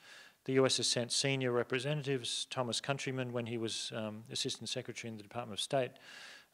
The US has sent senior representatives, Thomas Countryman, when he was um, Assistant Secretary in the Department of State,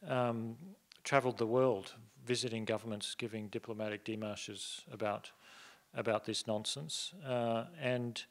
um, travelled the world visiting governments, giving diplomatic demarches about about this nonsense. Uh, and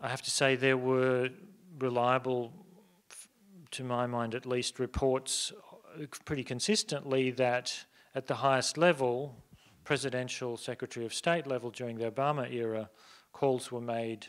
I have to say there were reliable, to my mind at least, reports pretty consistently that at the highest level, presidential secretary of state level during the Obama era, calls were made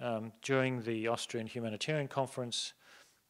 um, during the Austrian humanitarian conference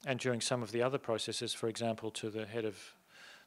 and during some of the other processes, for example, to the head of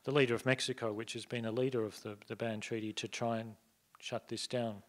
the leader of Mexico, which has been a leader of the, the ban treaty, to try and shut this down.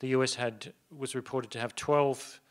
The US had was reported to have 12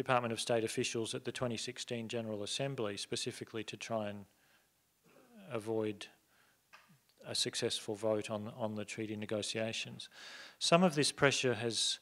Department of State officials at the 2016 General Assembly, specifically to try and avoid a successful vote on, on the treaty negotiations. Some of this pressure has,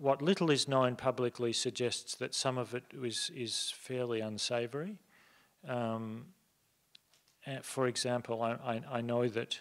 what little is known publicly suggests that some of it is, is fairly unsavoury. Um, uh, for example, I, I, I know that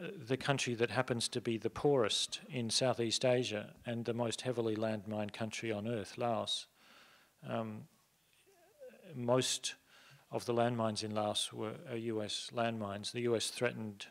the country that happens to be the poorest in Southeast Asia and the most heavily landmined country on earth, Laos, um, most of the landmines in Laos were US landmines. The US threatened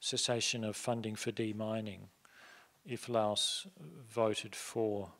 cessation of funding for demining if Laos voted for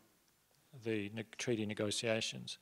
the ne- treaty negotiations.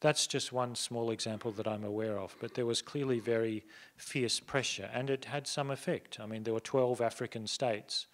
That's just one small example that I'm aware of, but there was clearly very fierce pressure, and it had some effect. I mean, there were 12 African states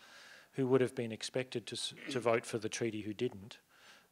who would have been expected to, to vote for the treaty who didn't.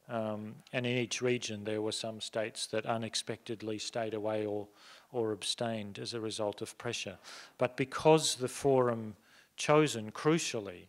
Um, and in each region, there were some states that unexpectedly stayed away or, or abstained as a result of pressure. But because the forum chosen, crucially,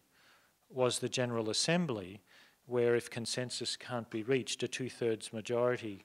was the General Assembly, where if consensus can't be reached, a two thirds majority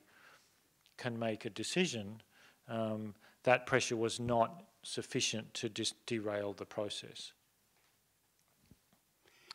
can make a decision, um, that pressure was not sufficient to dis- derail the process.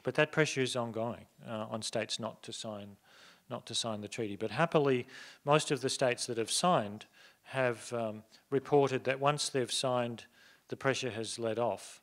But that pressure is ongoing uh, on states not to sign, not to sign the treaty. But happily, most of the states that have signed have um, reported that once they've signed, the pressure has let off.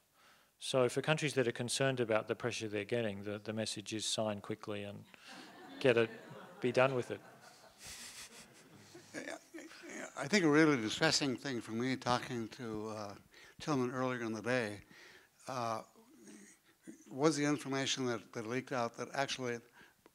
So for countries that are concerned about the pressure they're getting, the, the message is sign quickly and get it, be done with it. I think a really distressing thing for me talking to uh, Tilman earlier in the day uh, was the information that, that leaked out that actually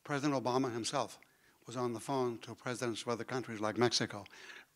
President Obama himself was on the phone to presidents of other countries like Mexico,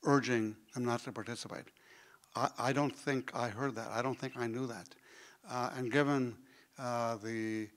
urging them not to participate. I, I don't think I heard that. I don't think I knew that. Uh, and given uh, the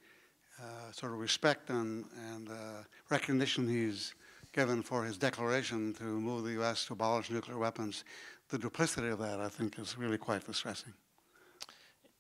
uh, sort of respect and, and uh, recognition he's given for his declaration to move the U.S. to abolish nuclear weapons, the duplicity of that, I think, is really quite distressing.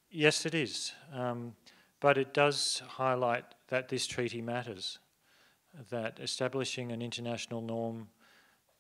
Yes, it is. Um, but it does highlight that this treaty matters, that establishing an international norm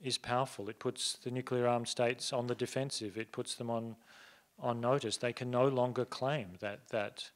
is powerful. It puts the nuclear armed states on the defensive, it puts them on, on notice. They can no longer claim that, that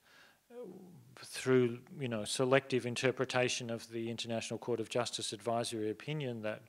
through you know, selective interpretation of the International Court of Justice advisory opinion that,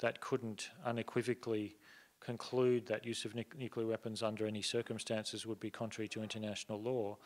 that couldn't unequivocally conclude that use of nuclear weapons under any circumstances would be contrary to international law.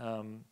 Um,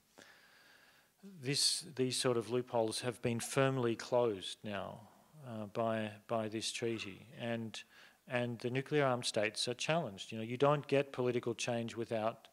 this, these sort of loopholes have been firmly closed now uh, by, by this treaty, and, and the nuclear armed states are challenged. You know, you don't get political change without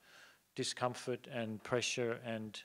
discomfort and pressure and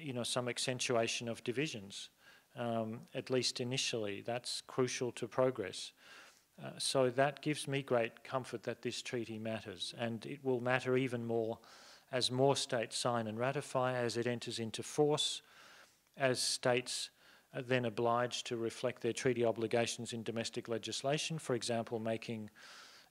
you know, some accentuation of divisions, um, at least initially. That's crucial to progress. Uh, so that gives me great comfort that this treaty matters, and it will matter even more as more states sign and ratify, as it enters into force, as states are then obliged to reflect their treaty obligations in domestic legislation, for example, making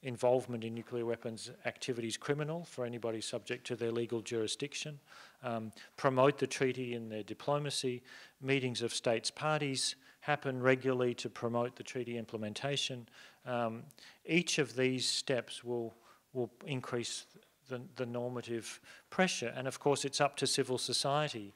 involvement in nuclear weapons activities criminal for anybody subject to their legal jurisdiction, um, promote the treaty in their diplomacy, meetings of states parties happen regularly to promote the treaty implementation. Um, each of these steps will, will increase the, the normative pressure. And of course, it's up to civil society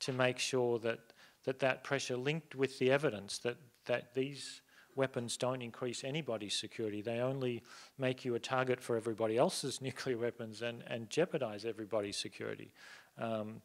to make sure that that, that pressure linked with the evidence that, that these weapons don't increase anybody's security. They only make you a target for everybody else's nuclear weapons and, and jeopardize everybody's security. Um,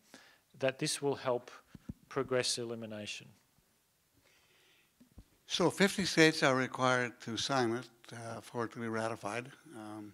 that this will help progress elimination. So 50 states are required to sign it uh, for it to be ratified. Um,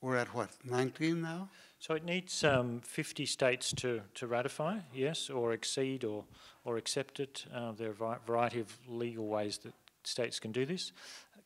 we're at what, 19 now? So it needs um, 50 states to, to ratify, yes, or exceed or, or accept it. Uh, there are a variety of legal ways that states can do this.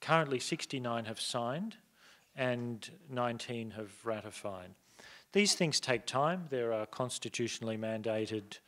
Currently, 69 have signed and 19 have ratified. These things take time. There are constitutionally mandated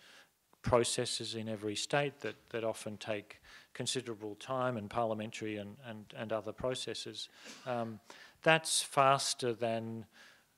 processes in every state that, that often take considerable time and parliamentary and, and, and other processes. Um, that's faster than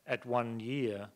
at one year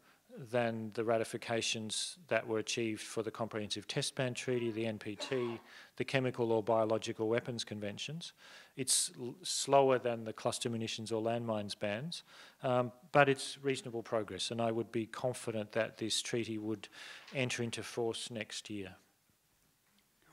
than the ratifications that were achieved for the Comprehensive Test Ban Treaty, the NPT, the Chemical or Biological Weapons Conventions. It's slower than the cluster munitions or landmines bans, um, but it's reasonable progress, and I would be confident that this treaty would enter into force next year.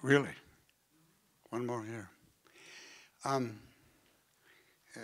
Really? One more here. Um, uh,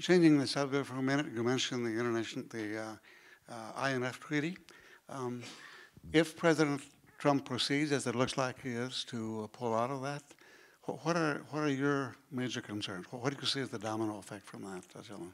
changing the subject for a minute, you mentioned the international, the uh, uh, INF treaty. Um, if President Trump proceeds, as it looks like he is, to uh, pull out of that, what are what are your major concerns? What do you see as the domino effect from that, Attila?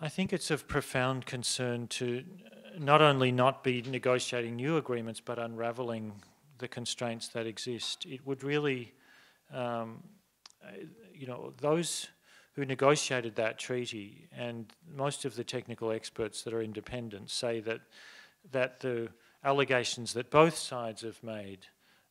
I think it's of profound concern to not only not be negotiating new agreements, but unraveling the constraints that exist. It would really, um, you know, those who negotiated that treaty, and most of the technical experts that are independent say that that the allegations that both sides have made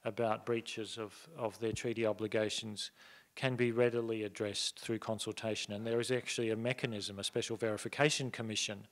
about breaches of, of their treaty obligations can be readily addressed through consultation. And there is actually a mechanism, a special verification commission,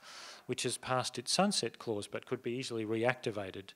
which has passed its sunset clause but could be easily reactivated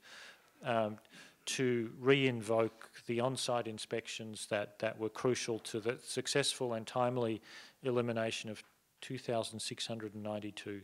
um, to re-invoke the on-site inspections that, that were crucial to the successful and timely elimination of 2,692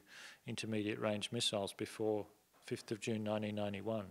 intermediate range missiles before 5th of June 1991.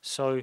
So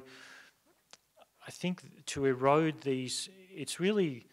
I think to erode these, it's really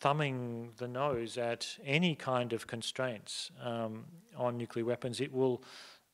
thumbing the nose at any kind of constraints um, on nuclear weapons. It will,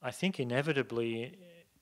I think, inevitably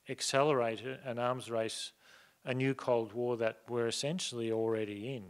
accelerate an arms race a new Cold War that we're essentially already in,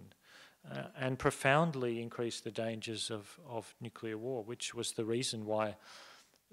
uh, and profoundly increase the dangers of, of nuclear war, which was the reason why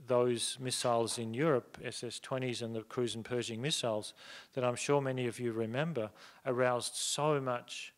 those missiles in Europe, SS-20s and the cruise and Pershing missiles, that I'm sure many of you remember, aroused so much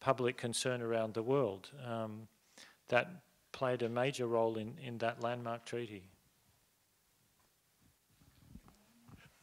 public concern around the world um, that played a major role in, in that landmark treaty.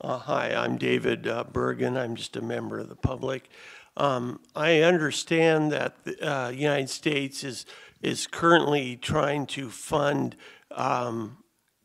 Uh, hi, I'm David uh, Bergen. I'm just a member of the public. Um, I understand that the uh, United States is is currently trying to fund um,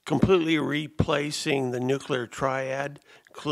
completely replacing the nuclear triad,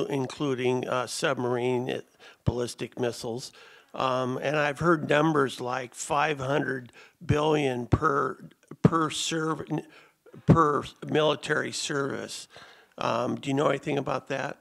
including uh, submarine ballistic missiles. Um, and I've heard numbers like 500 billion per per serv per military service. Um, do you know anything about that?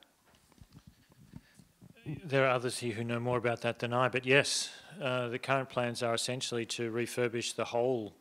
There are others here who know more about that than I, but yes, uh, the current plans are essentially to refurbish the whole,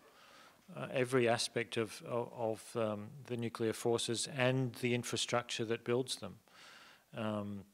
uh, every aspect of, of, of um, the nuclear forces and the infrastructure that builds them, um,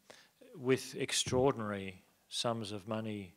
with extraordinary sums of money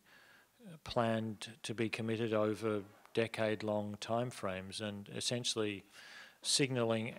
uh, planned to be committed over decade-long timeframes, and essentially signaling,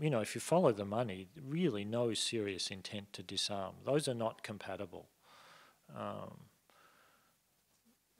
you know, if you follow the money, really no serious intent to disarm. Those are not compatible. Um,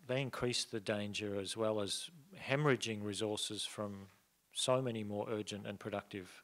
they increase the danger as well as hemorrhaging resources from so many more urgent and productive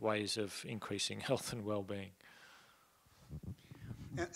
ways of increasing health and well-being.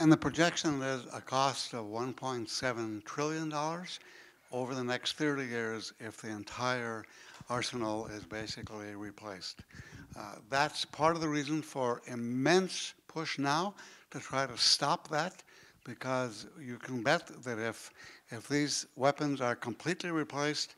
And the projection is a cost of $1.7 trillion over the next 30 years if the entire arsenal is basically replaced. Uh, That's part of the reason for immense push now to try to stop that, because you can bet that if, if these weapons are completely replaced,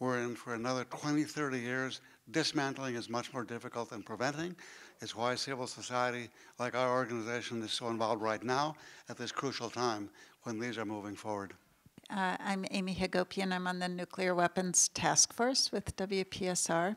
we're in for another 20, 30 years. Dismantling is much more difficult than preventing. It's why civil society, like our organization, is so involved right now at this crucial time when these are moving forward. Uh, I'm Amy Hagopian. I'm on the Nuclear Weapons Task Force with WPSR.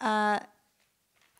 Uh,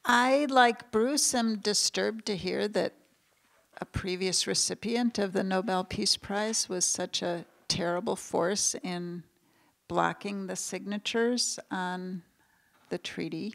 I, like Bruce, am disturbed to hear that a previous recipient of the Nobel Peace Prize was such a terrible force in blocking the signatures on the treaty.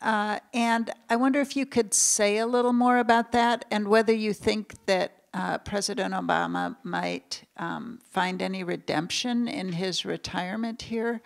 Uh, and I wonder if you could say a little more about that and whether you think that uh, President Obama might um, find any redemption in his retirement here.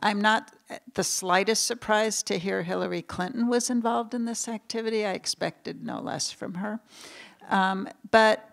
I'm not the slightest surprised to hear Hillary Clinton was involved in this activity. I expected no less from her. Um, but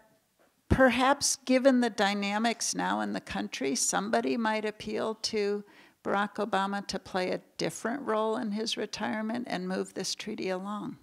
perhaps given the dynamics now in the country, somebody might appeal to Barack Obama to play a different role in his retirement and move this treaty along.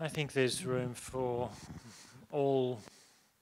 I think there's room for all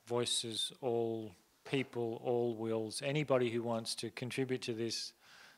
voices, all people, all wills. Anybody who wants to contribute to this,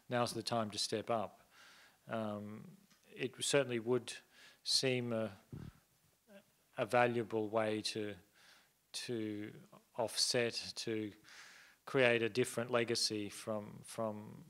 now's the time to step up. Um, it certainly would seem a, a valuable way to to offset to create a different legacy from from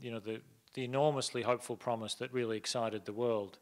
you know the the enormously hopeful promise that really excited the world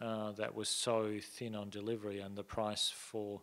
uh, that was so thin on delivery, and the price for,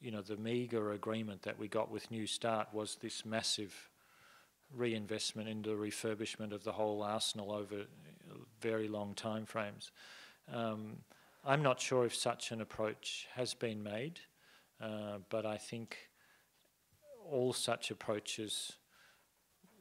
you know, the meagre agreement that we got with New Start was this massive reinvestment into the refurbishment of the whole arsenal over very long time frames. Um, I'm not sure if such an approach has been made, uh, but I think all such approaches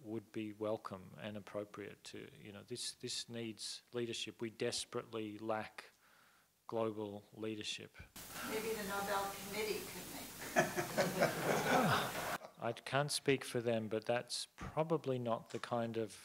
would be welcome and appropriate to you know this this needs leadership. We desperately lack global leadership. Maybe the Nobel Committee could make. I can't speak for them but that's probably not the kind of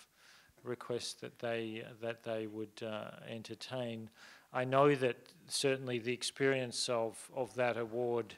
request that they that they would uh, entertain I know that certainly the experience of of that award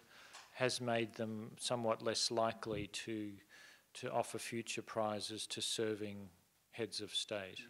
has made them somewhat less likely to to offer future prizes to serving heads of state.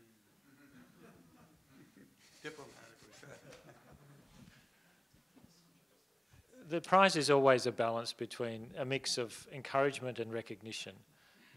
The prize is always a balance between a mix of encouragement and recognition.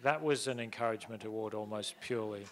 That was an encouragement award almost purely.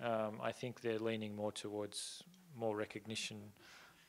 Um, I think they're leaning more towards more recognition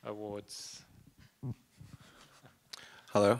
awards. Hello.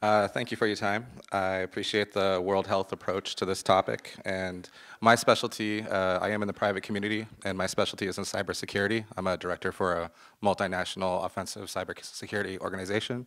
Uh, thank you for your time. I appreciate the World Health approach to this topic. And my specialty, uh, I am in the private community, and my specialty is in cybersecurity. I'm a director for a multinational offensive cybersecurity organization.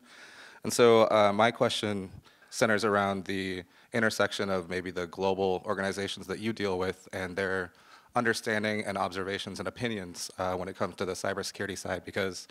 And so uh, my question centers around the intersection of maybe the global organizations that you deal with and their understanding and observations and opinions uh, when it comes to the cybersecurity side, because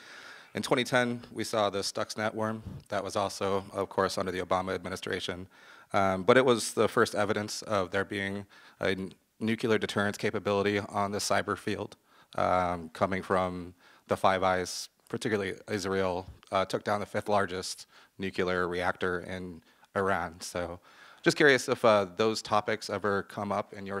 in 2010, we saw the Stuxnet worm. That was also, of course, under the Obama administration. Um, but it was the first evidence of there being a nuclear deterrence capability on the cyber field um, coming from the Five Eyes, particularly Israel, uh, took down the fifth largest nuclear reactor in Iran. So just curious if uh, those topics ever come up in your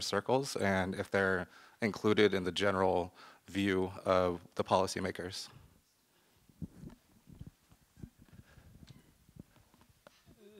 circles and if they're included in the general view of the policymakers.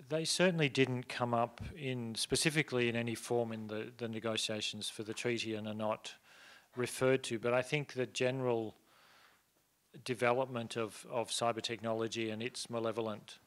They certainly didn't come up in specifically in any form in the, the negotiations for the treaty and are not referred to. But I think the general development of, of cyber technology and its malevolent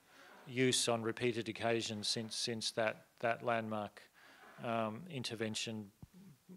use on repeated occasions since since that that landmark um, intervention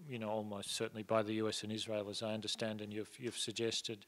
you know, almost certainly by the US and Israel, as I understand, and you've, you've suggested,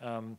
um,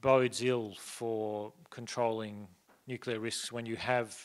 bodes ill for controlling nuclear risks when you have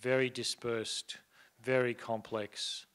very dispersed, very complex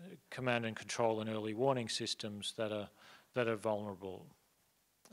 uh, command and control and early warning systems that are that are vulnerable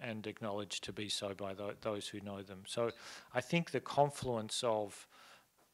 and acknowledged to be so by th those who know them. So I think the confluence of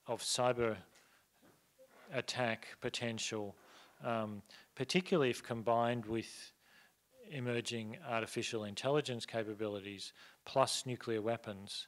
of cyber attack potential, um, particularly if combined with emerging artificial intelligence capabilities plus nuclear weapons,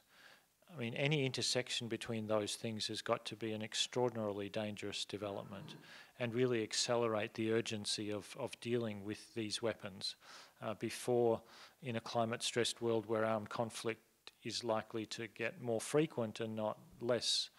I mean, any intersection between those things has got to be an extraordinarily dangerous development and really accelerate the urgency of, of dealing with these weapons uh, before, in a climate stressed world where armed conflict is likely to get more frequent and not less,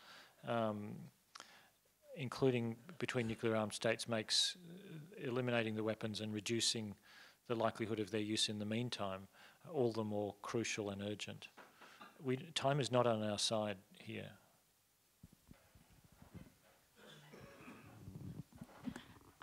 um, including between nuclear armed states, makes uh, eliminating the weapons and reducing the likelihood of their use in the meantime all the more crucial and urgent. We, time is not on our side here.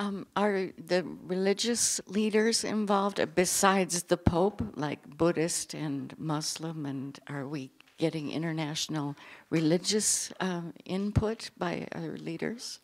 Um, are the religious leaders involved uh, besides the Pope, like Buddhist and Muslim, and are we getting international religious um, input by our leaders?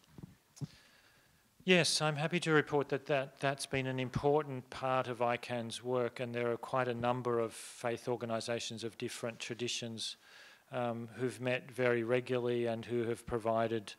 Yes, I'm happy to report that, that that's been an important part of ICAN's work, and there are quite a number of faith organisations of different traditions um, who've met very regularly and who have provided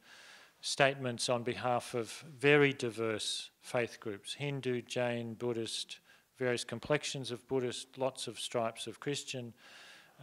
statements on behalf of very diverse faith groups Hindu, Jain, Buddhist, various complexions of Buddhist, lots of stripes of Christian,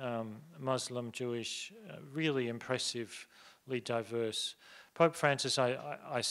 um, Muslim, Jewish, uh, really impressively diverse. Pope Francis, I, I,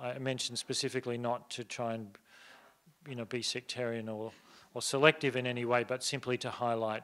I, I, mentioned specifically not to try and you know, be sectarian or, or selective in any way, but simply to highlight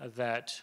uh, that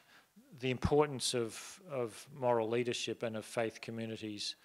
the importance of, of moral leadership and of faith communities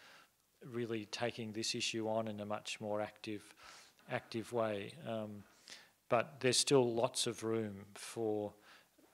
really taking this issue on in a much more active, active way. Um, but there's still lots of room for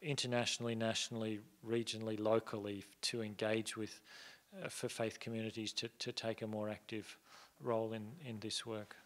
internationally, nationally, regionally, locally to engage with, uh, for faith communities to, to take a more active role in, in this work.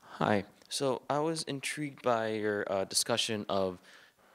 Hi. So I was intrigued by your uh, discussion of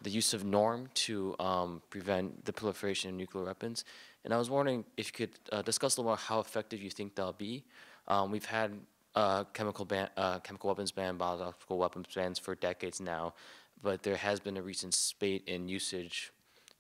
the use of norm to um, prevent the proliferation of nuclear weapons. And I was wondering if you could uh, discuss a little more how effective you think that'll be. Um, we've had uh, chemical, ban uh, chemical weapons ban, biological weapons bans for decades now, but there has been a recent spate in usage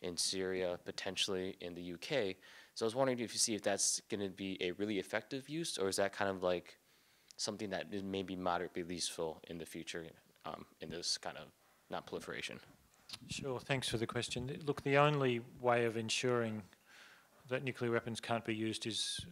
in Syria, potentially in the UK. So I was wondering if you see if that's going to be a really effective use, or is that kind of like something that is maybe moderately useful in the future um, in this kind of not proliferation? Sure, thanks for the question. Look, the only way of ensuring that nuclear weapons can't be used is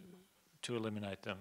to eliminate them.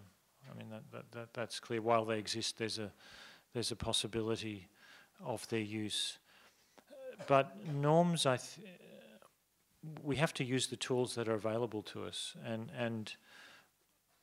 I mean, that, that, that, that's clear. While they exist, there's a, there's a possibility of their use. But norms, I we have to use the tools that are available to us. And, and,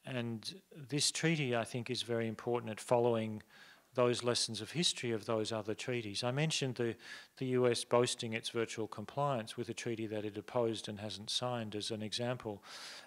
and this treaty, I think, is very important at following those lessons of history of those other treaties. I mentioned the, the US boasting its virtual compliance with a treaty that it opposed and hasn't signed as an example.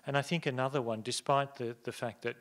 And I think another one, despite the, the fact that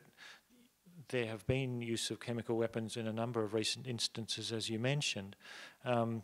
there have been use of chemical weapons in a number of recent instances, as you mentioned, um,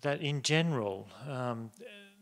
that in general, um,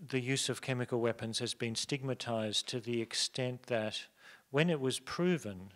the use of chemical weapons has been stigmatized to the extent that when it was proven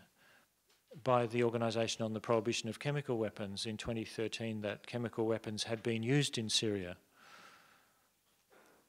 by the Organisation on the Prohibition of Chemical Weapons. In 2013 that chemical weapons had been used in Syria,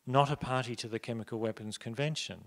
not a party to the Chemical Weapons Convention.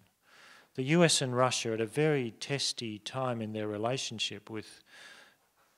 The US and Russia, at a very testy time in their relationship with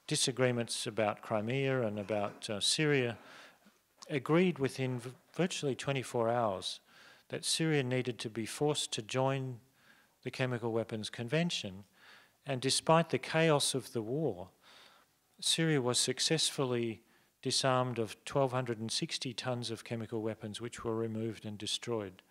disagreements about Crimea and about uh, Syria, agreed within virtually 24 hours that Syria needed to be forced to join the Chemical Weapons Convention and despite the chaos of the war, Syria was successfully disarmed of 1,260 tons of chemical weapons, which were removed and destroyed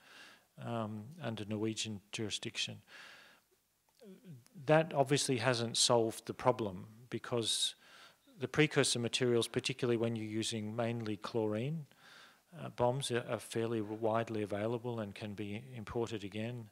um, under Norwegian jurisdiction. That obviously hasn't solved the problem because the precursor materials, particularly when you're using mainly chlorine, uh, bombs are, are, fairly widely available and can be imported again.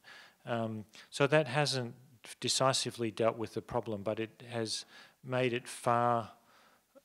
Um, so that hasn't decisively dealt with the problem, but it has made it far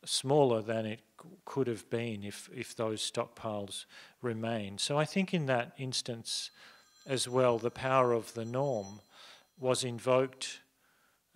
smaller than it could have been if, if those stockpiles remain. So I think in that instance as well, the power of the norm was invoked.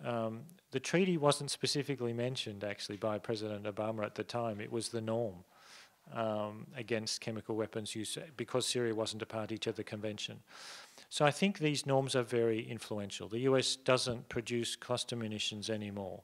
Um, the treaty wasn't specifically mentioned actually by President Obama at the time. It was the norm um, against chemical weapons use because Syria wasn't a party to the convention. So I think these norms are very influential. The US doesn't produce cluster munitions anymore.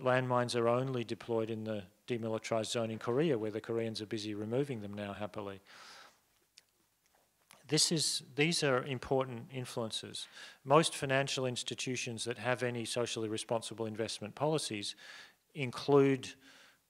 Landmines are only deployed in the demilitarized zone in Korea, where the Koreans are busy removing them now happily. This is, these are important influences. Most financial institutions that have any socially responsible investment policies include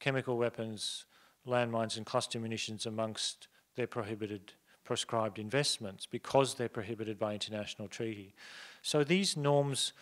chemical weapons, landmines, and cluster munitions amongst their prohibited prescribed investments because they're prohibited by international treaty. So these norms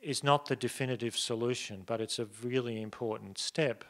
is not the definitive solution, but it's a really important step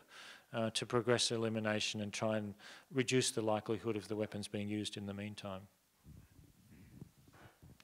uh, to progress elimination and try and reduce the likelihood of the weapons being used in the meantime.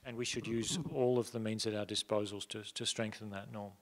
And we should use all of the means at our disposals to, to strengthen that norm.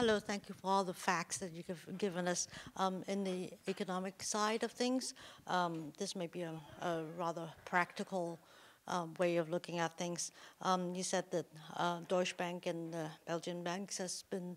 Hello, thank you for all the facts that you've given us. Um, in the economic side of things, um, this may be a, a rather practical um, way of looking at things. Um, you said that uh, Deutsche Bank and the Belgian banks has been,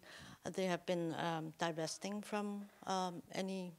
they have been um, divesting from um, any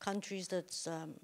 countries that um,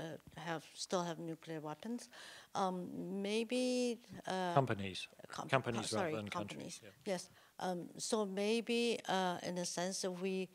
uh, have still have nuclear weapons. Um, maybe uh, companies, com companies sorry, rather than companies. countries. Yeah. Yes. So maybe, uh, in a sense, if we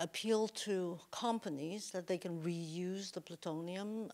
appeal to companies that they can reuse the plutonium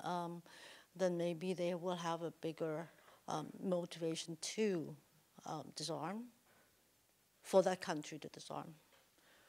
then maybe they will have a bigger um, motivation to um, disarm, for that country to disarm.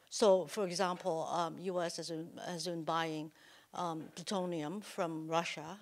So, for example, um, U.S. has been, has been buying um, plutonium from Russia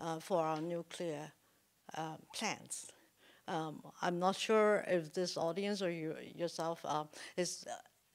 uh, for our nuclear uh, plants. Um, I'm not sure if this audience or you yourself uh, is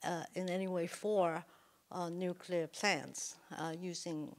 uh, in any way for uh, nuclear plants uh, using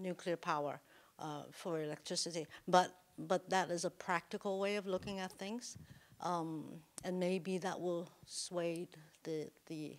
nuclear power uh, for electricity. But, but that is a practical way of looking at things. Um, and maybe that will sway the, the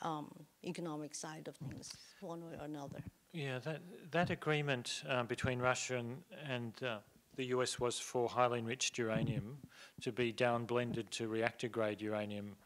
um, economic side of things one way or another. Yeah, that, that agreement uh, between Russia and, and uh, the US was for highly enriched uranium to be down blended to reactor grade uranium,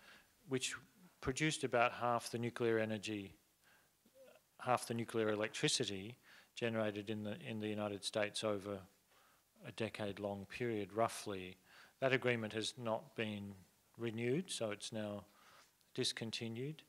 which produced about half the nuclear energy, half the nuclear electricity generated in the, in the United States over a decade long period, roughly. That agreement has not been renewed, so it's now discontinued.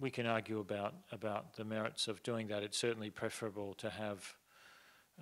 we can argue about, about the merits of doing that. It's certainly preferable to have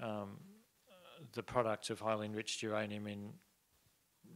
um, the products of highly enriched uranium in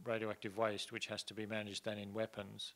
radioactive waste, which has to be managed then in weapons.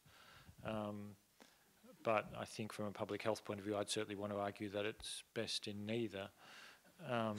Um, but I think from a public health point of view, I'd certainly want to argue that it's best in neither. Um,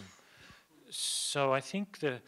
so I think the,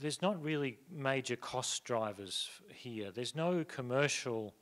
there's not really major cost drivers here. There's no commercial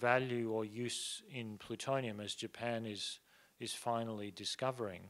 value or use in plutonium as Japan is, is finally discovering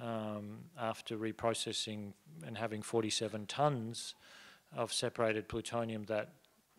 um, after reprocessing and having 47 tons of separated plutonium that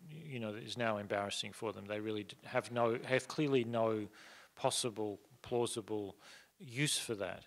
you know, is now embarrassing for them. They really have no, have clearly no possible, plausible use for that.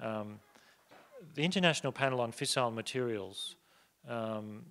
Um, the International Panel on Fissile Materials, um,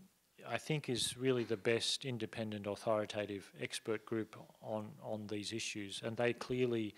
I think, is really the best independent, authoritative expert group on, on these issues, and they clearly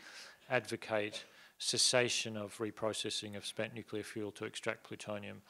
advocate cessation of reprocessing of spent nuclear fuel to extract plutonium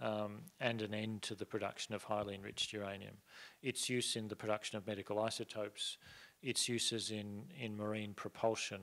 um, and an end to the production of highly enriched uranium. Its use in the production of medical isotopes, its uses in, in marine propulsion,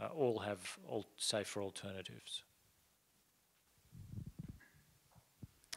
uh, all have all safer alternatives.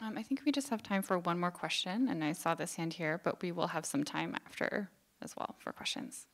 Um, I think we just have time for one more question, and I saw this hand here, but we will have some time after as well for questions.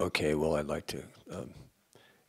Okay, well, I'd like to um,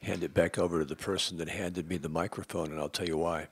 hand it back over to the person that handed me the microphone, and I'll tell you why.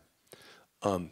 Um,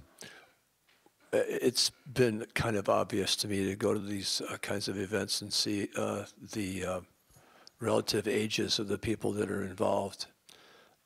it's been kind of obvious to me to go to these uh, kinds of events and see uh, the uh, relative ages of the people that are involved.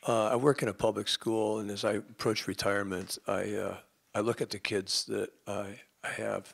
Uh, I work in a public school, and as I approach retirement, I uh, I look at the kids that I, I have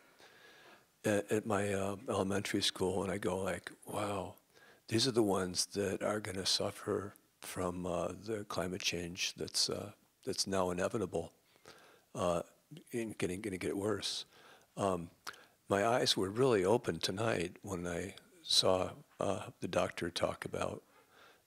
at, at my uh, elementary school, and I go like, wow, these are the ones that are going to suffer from uh, the climate change that's uh, that's now inevitable, uh, and getting going to get worse. Um, my eyes were really open tonight when I saw uh, the doctor talk about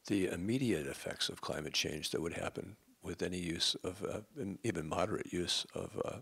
the immediate effects of climate change that would happen with any use of uh, even moderate use of. Uh,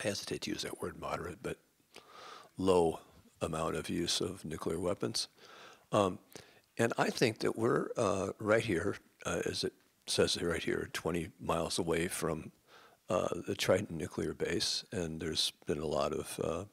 I hesitate to use that word moderate, but low amount of use of nuclear weapons. Um, and I think that we're uh, right here, uh, as it says right here, 20 miles away from uh, the Trident nuclear base, and there's been a lot of uh,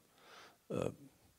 uh,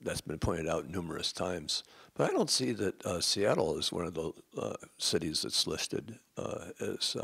that's been pointed out numerous times. But I don't see that uh, Seattle is one of the cities that's listed as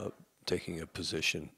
taking a position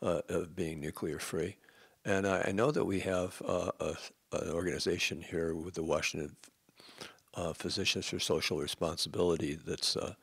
of being nuclear free. And I, I know that we have a, an organization here with the Washington uh, Physicians for Social Responsibility that's uh,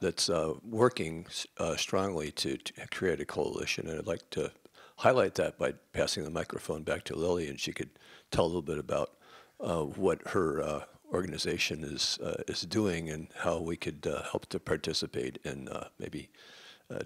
that's uh, working uh, strongly to, to, create a coalition, and I'd like to highlight that by passing the microphone back to Lily, and she could tell a little bit about uh, what her organization is is doing and how we could help to participate in maybe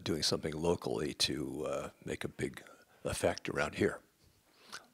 doing something locally to make a big effect around here.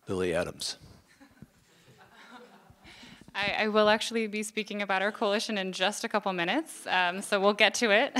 Lily Adams. I, I, will actually be speaking about our coalition in just a couple minutes, um, so we'll get to it.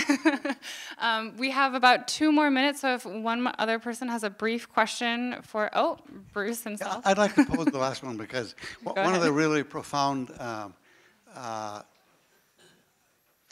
um, we have about two more minutes, so if one other person has a brief question for, oh, Bruce himself. I'd like to pose the last one because one ahead. of the really profound um, uh,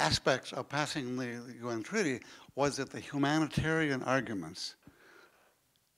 aspects of passing the UN Treaty was that the humanitarian arguments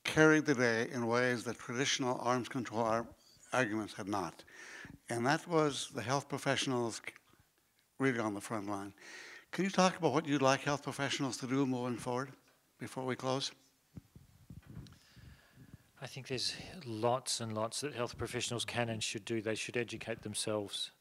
carried the day in ways that traditional arms control ar arguments had not. And that was the health professionals really on the front line. Can you talk about what you'd like health professionals to do moving forward before we close? I think there's lots and lots that health professionals can and should do. They should educate themselves.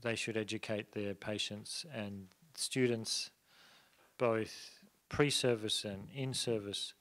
They should educate their patients and students, both pre-service and in-service.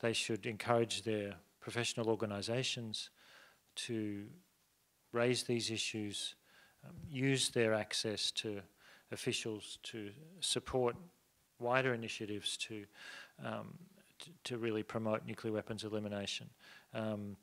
They should encourage their professional organisations to raise these issues, um, use their access to officials to support wider initiatives to, um, to really promote nuclear weapons elimination. Um,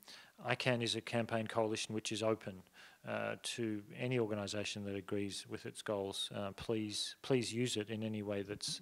ICAN is a campaign coalition which is open uh, to any organisation that agrees with its goals. Uh, please, please use it in any way that's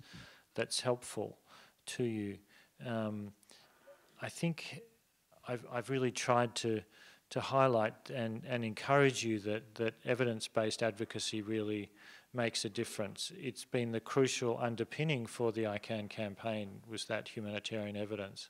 that's helpful to you. Um, I think I've I've really tried to to highlight and, and encourage you that, that evidence-based advocacy really makes a difference. It's been the crucial underpinning for the ICAN campaign was that humanitarian evidence,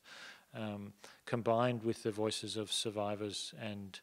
um, combined with the voices of survivors and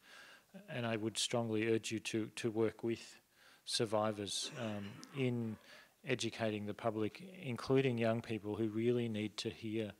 and I would strongly urge you to, to work with survivors um, in educating the public, including young people who really need to hear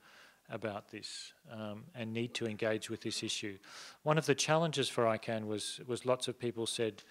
about this um, and need to engage with this issue. One of the challenges for ICAN was, was lots of people said,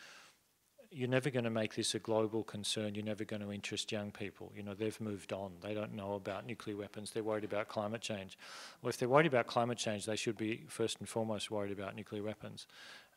you're never going to make this a global concern. You're never going to interest young people. You know, they've moved on. They don't know about nuclear weapons. They're worried about climate change. Well, if they're worried about climate change, they should be first and foremost worried about nuclear weapons.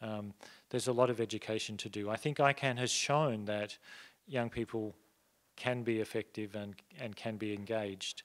Um, there's a lot of education to do. I think ICAN has shown that young people can be effective and, and can be engaged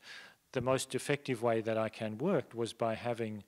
the most effective way that ICAN work was by having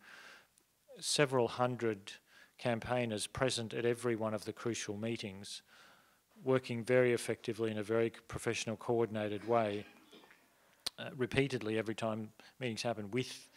several hundred campaigners present at every one of the crucial meetings, working very effectively in a very professional, coordinated way, uh, repeatedly every time meetings happened with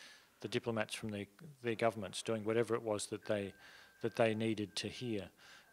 the diplomats from their, their governments doing whatever it was that they, that they needed to hear.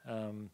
Um,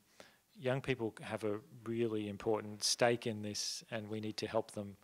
young people have a really important stake in this and we need to help them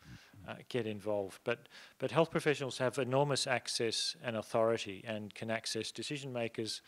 uh, get involved. But, but health professionals have enormous access and authority and can access decision makers.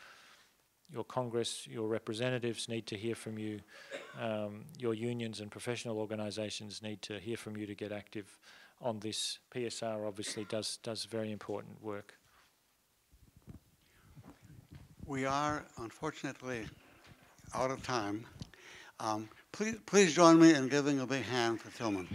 Your Congress, your representatives need to hear from you. Um, your unions and professional organisations need to hear from you to get active on this. PSR obviously does, does very important work. We are unfortunately out of time. Um, Please, please join me in giving a big hand to Tilman.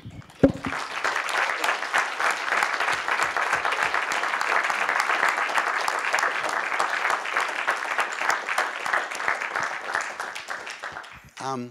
Um,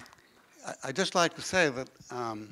I, I'd just like to say that, um,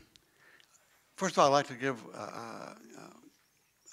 first of all, I'd like to give uh, uh,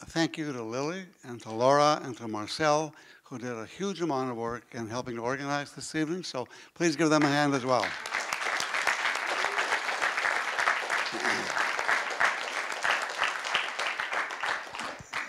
a thank you to Lily and to Laura and to Marcel, who did a huge amount of work in helping to organize this evening. So please give them a hand as well.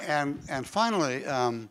And, and finally, um,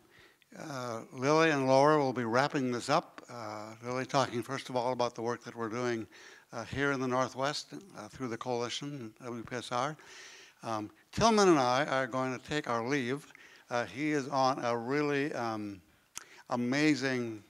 uh, Lily and Laura will be wrapping this up. Uh, Lily talking first of all about the work that we're doing uh, here in the Northwest uh, through the coalition, WPSR. Um, Tilman and I are going to take our leave. Uh, he is on a really um, amazing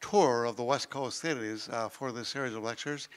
tour of the West Coast cities uh, for this series of lectures.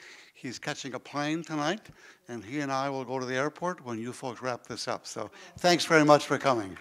He's catching a plane tonight, and he and I will go to the airport when you folks wrap this up. So thanks very much for coming.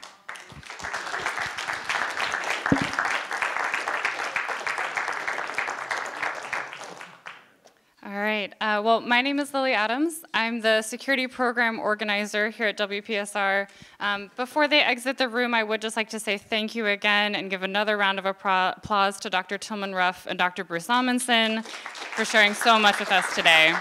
Right. Uh, well, my name is Lily Adams. I'm the security program organizer here at WPSR. Um, before they exit the room, I would just like to say thank you again and give another round of applause to Dr. Tilman Ruff and Dr. Bruce Amundson for sharing so much with us today.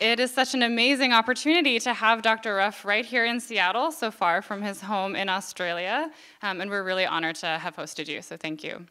It is such an amazing opportunity to have Dr. Ruff right here in Seattle, so far from his home in Australia, um, and we're really honored to have hosted you, so thank you.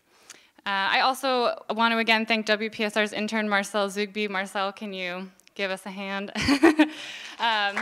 Uh, I also want to again thank WPSR's intern Marcel Zugby. Marcel, can you give us a hand? um,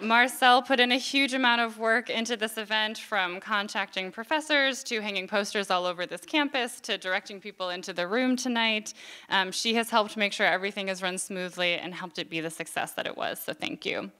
Marcel put in a huge amount of work into this event from contacting professors to hanging posters all over this campus to directing people into the room tonight. Um, she has helped make sure everything is run smoothly and helped it be the success that it was, so thank you.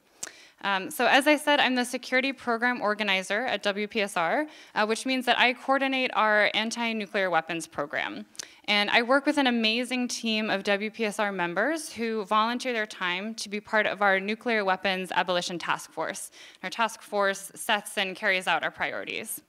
Um, so as I said, I'm the security program organizer at WPSR, uh, which means that I coordinate our anti-nuclear weapons program. And I work with an amazing team of WPSR members who volunteer their time to be part of our Nuclear Weapons Abolition Task Force. Our task force sets and carries out our priorities.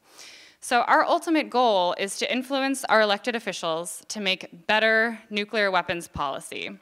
So our ultimate goal is to influence our elected officials to make better nuclear weapons policy.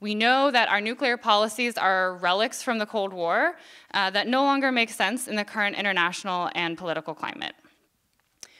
We know that our nuclear policies are relics from the Cold War uh, that no longer make sense in the current international and political climate.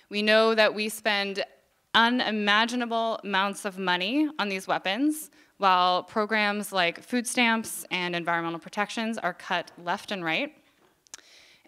We know that we spend unimaginable amounts of money on these weapons, while programs like food stamps and environmental protections are cut left and right.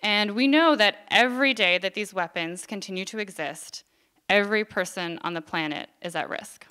And we know that every day that these weapons continue to exist, every person on the planet is at risk.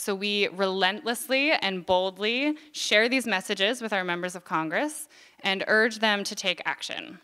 So we relentlessly and boldly share these messages with our members of Congress and urge them to take action.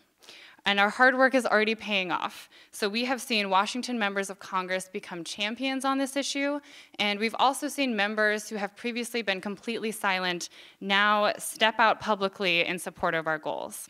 And our hard work is already paying off. So we have seen Washington members of Congress become champions on this issue, and we've also seen members who have previously been completely silent now step out publicly in support of our goals.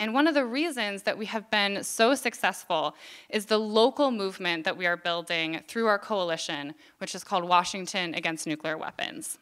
And one of the reasons that we have been so successful is the local movement that we are building through our coalition, which is called Washington Against Nuclear Weapons.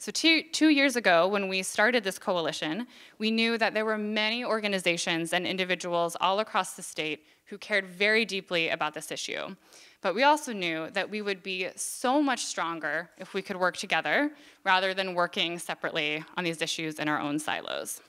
So two, two years ago, when we started this coalition, we knew that there were many organizations and individuals all across the state who cared very deeply about this issue. But we also knew that we would be so much stronger if we could work together rather than working separately on these issues in our own silos.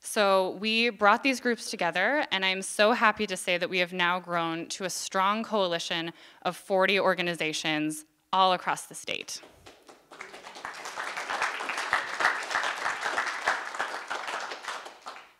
So we brought these groups together, and I'm so happy to say that we have now grown to a strong coalition of 40 organizations all across the state.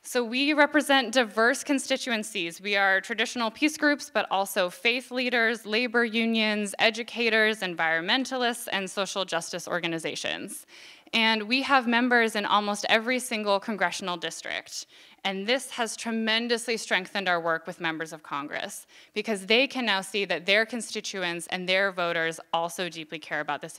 So we represent diverse constituencies. We are traditional peace groups, but also faith leaders, labor unions, educators, environmentalists, and social justice organizations. And we have members in almost every single congressional district. And this has tremendously strengthened our work with members of Congress because they can now see that their constituents and their voters also deeply care about this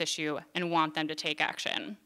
issue and want them to take action.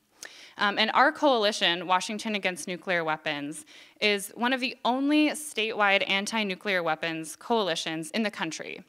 Um, and our coalition, Washington Against Nuclear Weapons, is one of the only statewide anti-nuclear weapons coalitions in the country.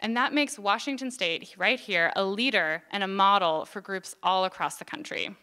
And that makes Washington State, right here, a leader and a model for groups all across the country.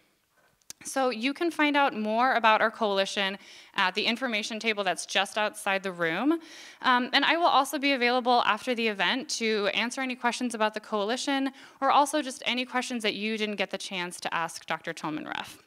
So you can find out more about our coalition at the information table that's just outside the room. Um, and I will also be available after the event to answer any questions about the coalition or also just any questions that you didn't get the chance to ask Dr. Tilman Ruff.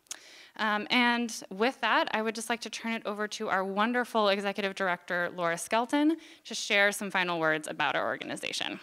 Um, and with that, I would just like to turn it over to our wonderful executive director, Laura Skelton, to share some final words about our organization.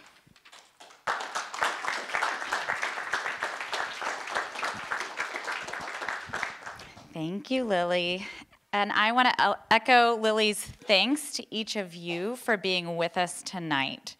Thank you, Lily. And I want to echo Lily's thanks to each of you for being with us tonight.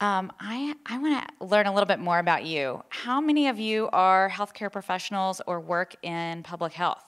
Um, I, I want to learn a little bit more about you. How many of you are healthcare professionals or work in public health?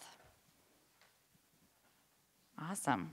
Awesome.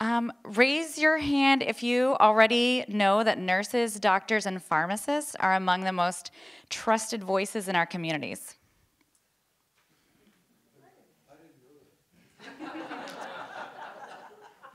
Um, raise your hand if you already know that nurses, doctors, and pharmacists are among the most trusted voices in our communities.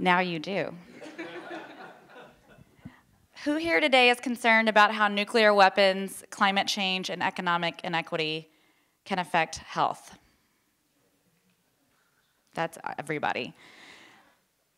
Now you do. Who here today is concerned about how nuclear weapons, climate change, and economic inequity can affect health? That's everybody.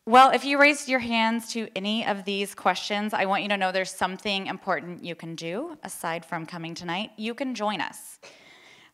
Well, if you raised your hands to any of these questions, I want you to know there's something important you can do aside from coming tonight. You can join us.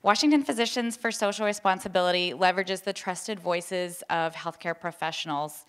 Washington Physicians for Social Responsibility leverages the trusted voices of healthcare professionals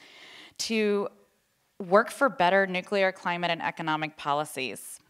to work for better nuclear, climate, and economic policies.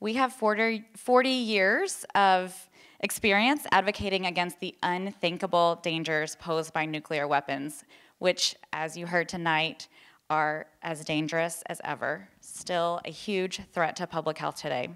We have 40, 40 years of experience advocating against the unthinkable dangers posed by nuclear weapons, which, as you heard tonight, are as dangerous as ever, still a huge threat to public health today.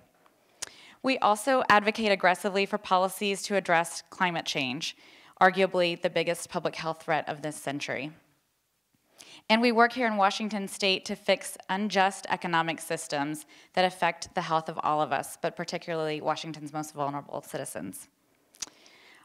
We also advocate aggressively for policies to address climate change, arguably the biggest public health threat of this century. And we work here in Washington state to fix unjust economic systems that affect the health of all of us, but particularly Washington's most vulnerable citizens.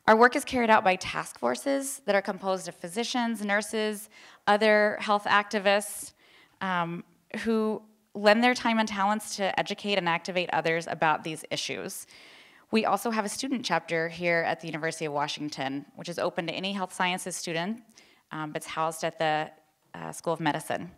Our work is carried out by task forces that are composed of physicians, nurses, other health activists um, who lend their time and talents to educate and activate others about these issues. We also have a student chapter here at the University of Washington, which is open to any health sciences student. Um, it's housed at the uh, School of Medicine.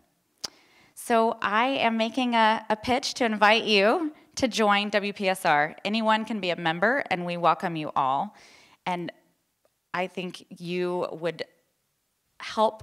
So I am making a, a pitch to invite you to join WPSR. Anyone can be a member, and we welcome you all. And I think you would help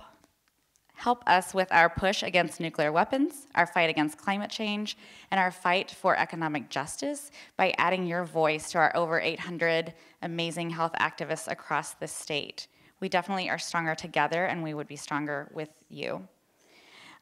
help us with our push against nuclear weapons, our fight against climate change, and our fight for economic justice by adding your voice to our over 800 amazing health activists across the state we definitely are stronger together and we would be stronger with you.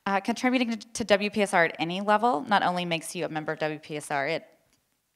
Uh, contributing to, WPSR at any level not only makes you a member of WPSR, it,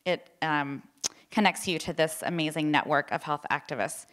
it um, connects you to this amazing network of health activists.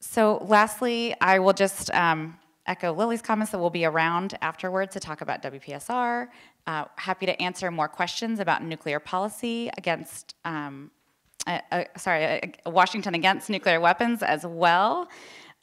So lastly, I will just um, echo Lily's comments that we'll be around afterwards to talk about WPSR. Uh, happy to answer more questions about nuclear policy against um, uh, sorry, Washington Against Nuclear Weapons as well.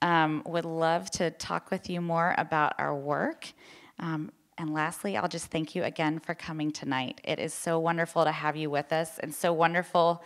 Um, would love to talk with you more about our work. Um, and lastly, I'll just thank you again for coming tonight. It is so wonderful to have you with us and so wonderful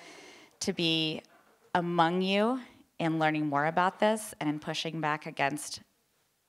to be among you in learning more about this and in pushing back against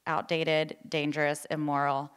outdated, dangerous, immoral,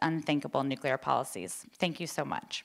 unthinkable nuclear policies. Thank you so much.